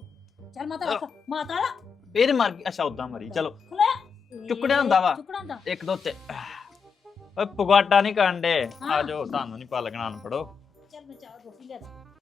ਚੱਲ ਮਾਤਾ ਰੱਖ। ਮਾਤਾ ਦਾ ਇਹ ਤੇ ਮਰ ਗਈ। ਅੱਛਾ ਉਦਾਂ ਮਰੀ। ਚਲੋ। ਇਹ ਚੁੱਕੜਿਆ ਹੁੰਦਾ ਵਾ। ਚੁੱਕੜਾ ਹੁੰਦਾ। ਇੱਕ ਦੋ ਤੇ ਓਏ ਪੁਗਾਟਾ ਨਹੀਂ ਕਾਂਡੇ ਹਾਂ। ਆ ਜਾਓ ਤੁਹਾਨੂੰ ਨਹੀਂ ਪਾ ਲੱਗਣਾ ਅਨਪੜੋ ਚੱਲ ਮੈਂ ਚਾਹ ਰੋਟੀ ਲੈ ਦਾਂ।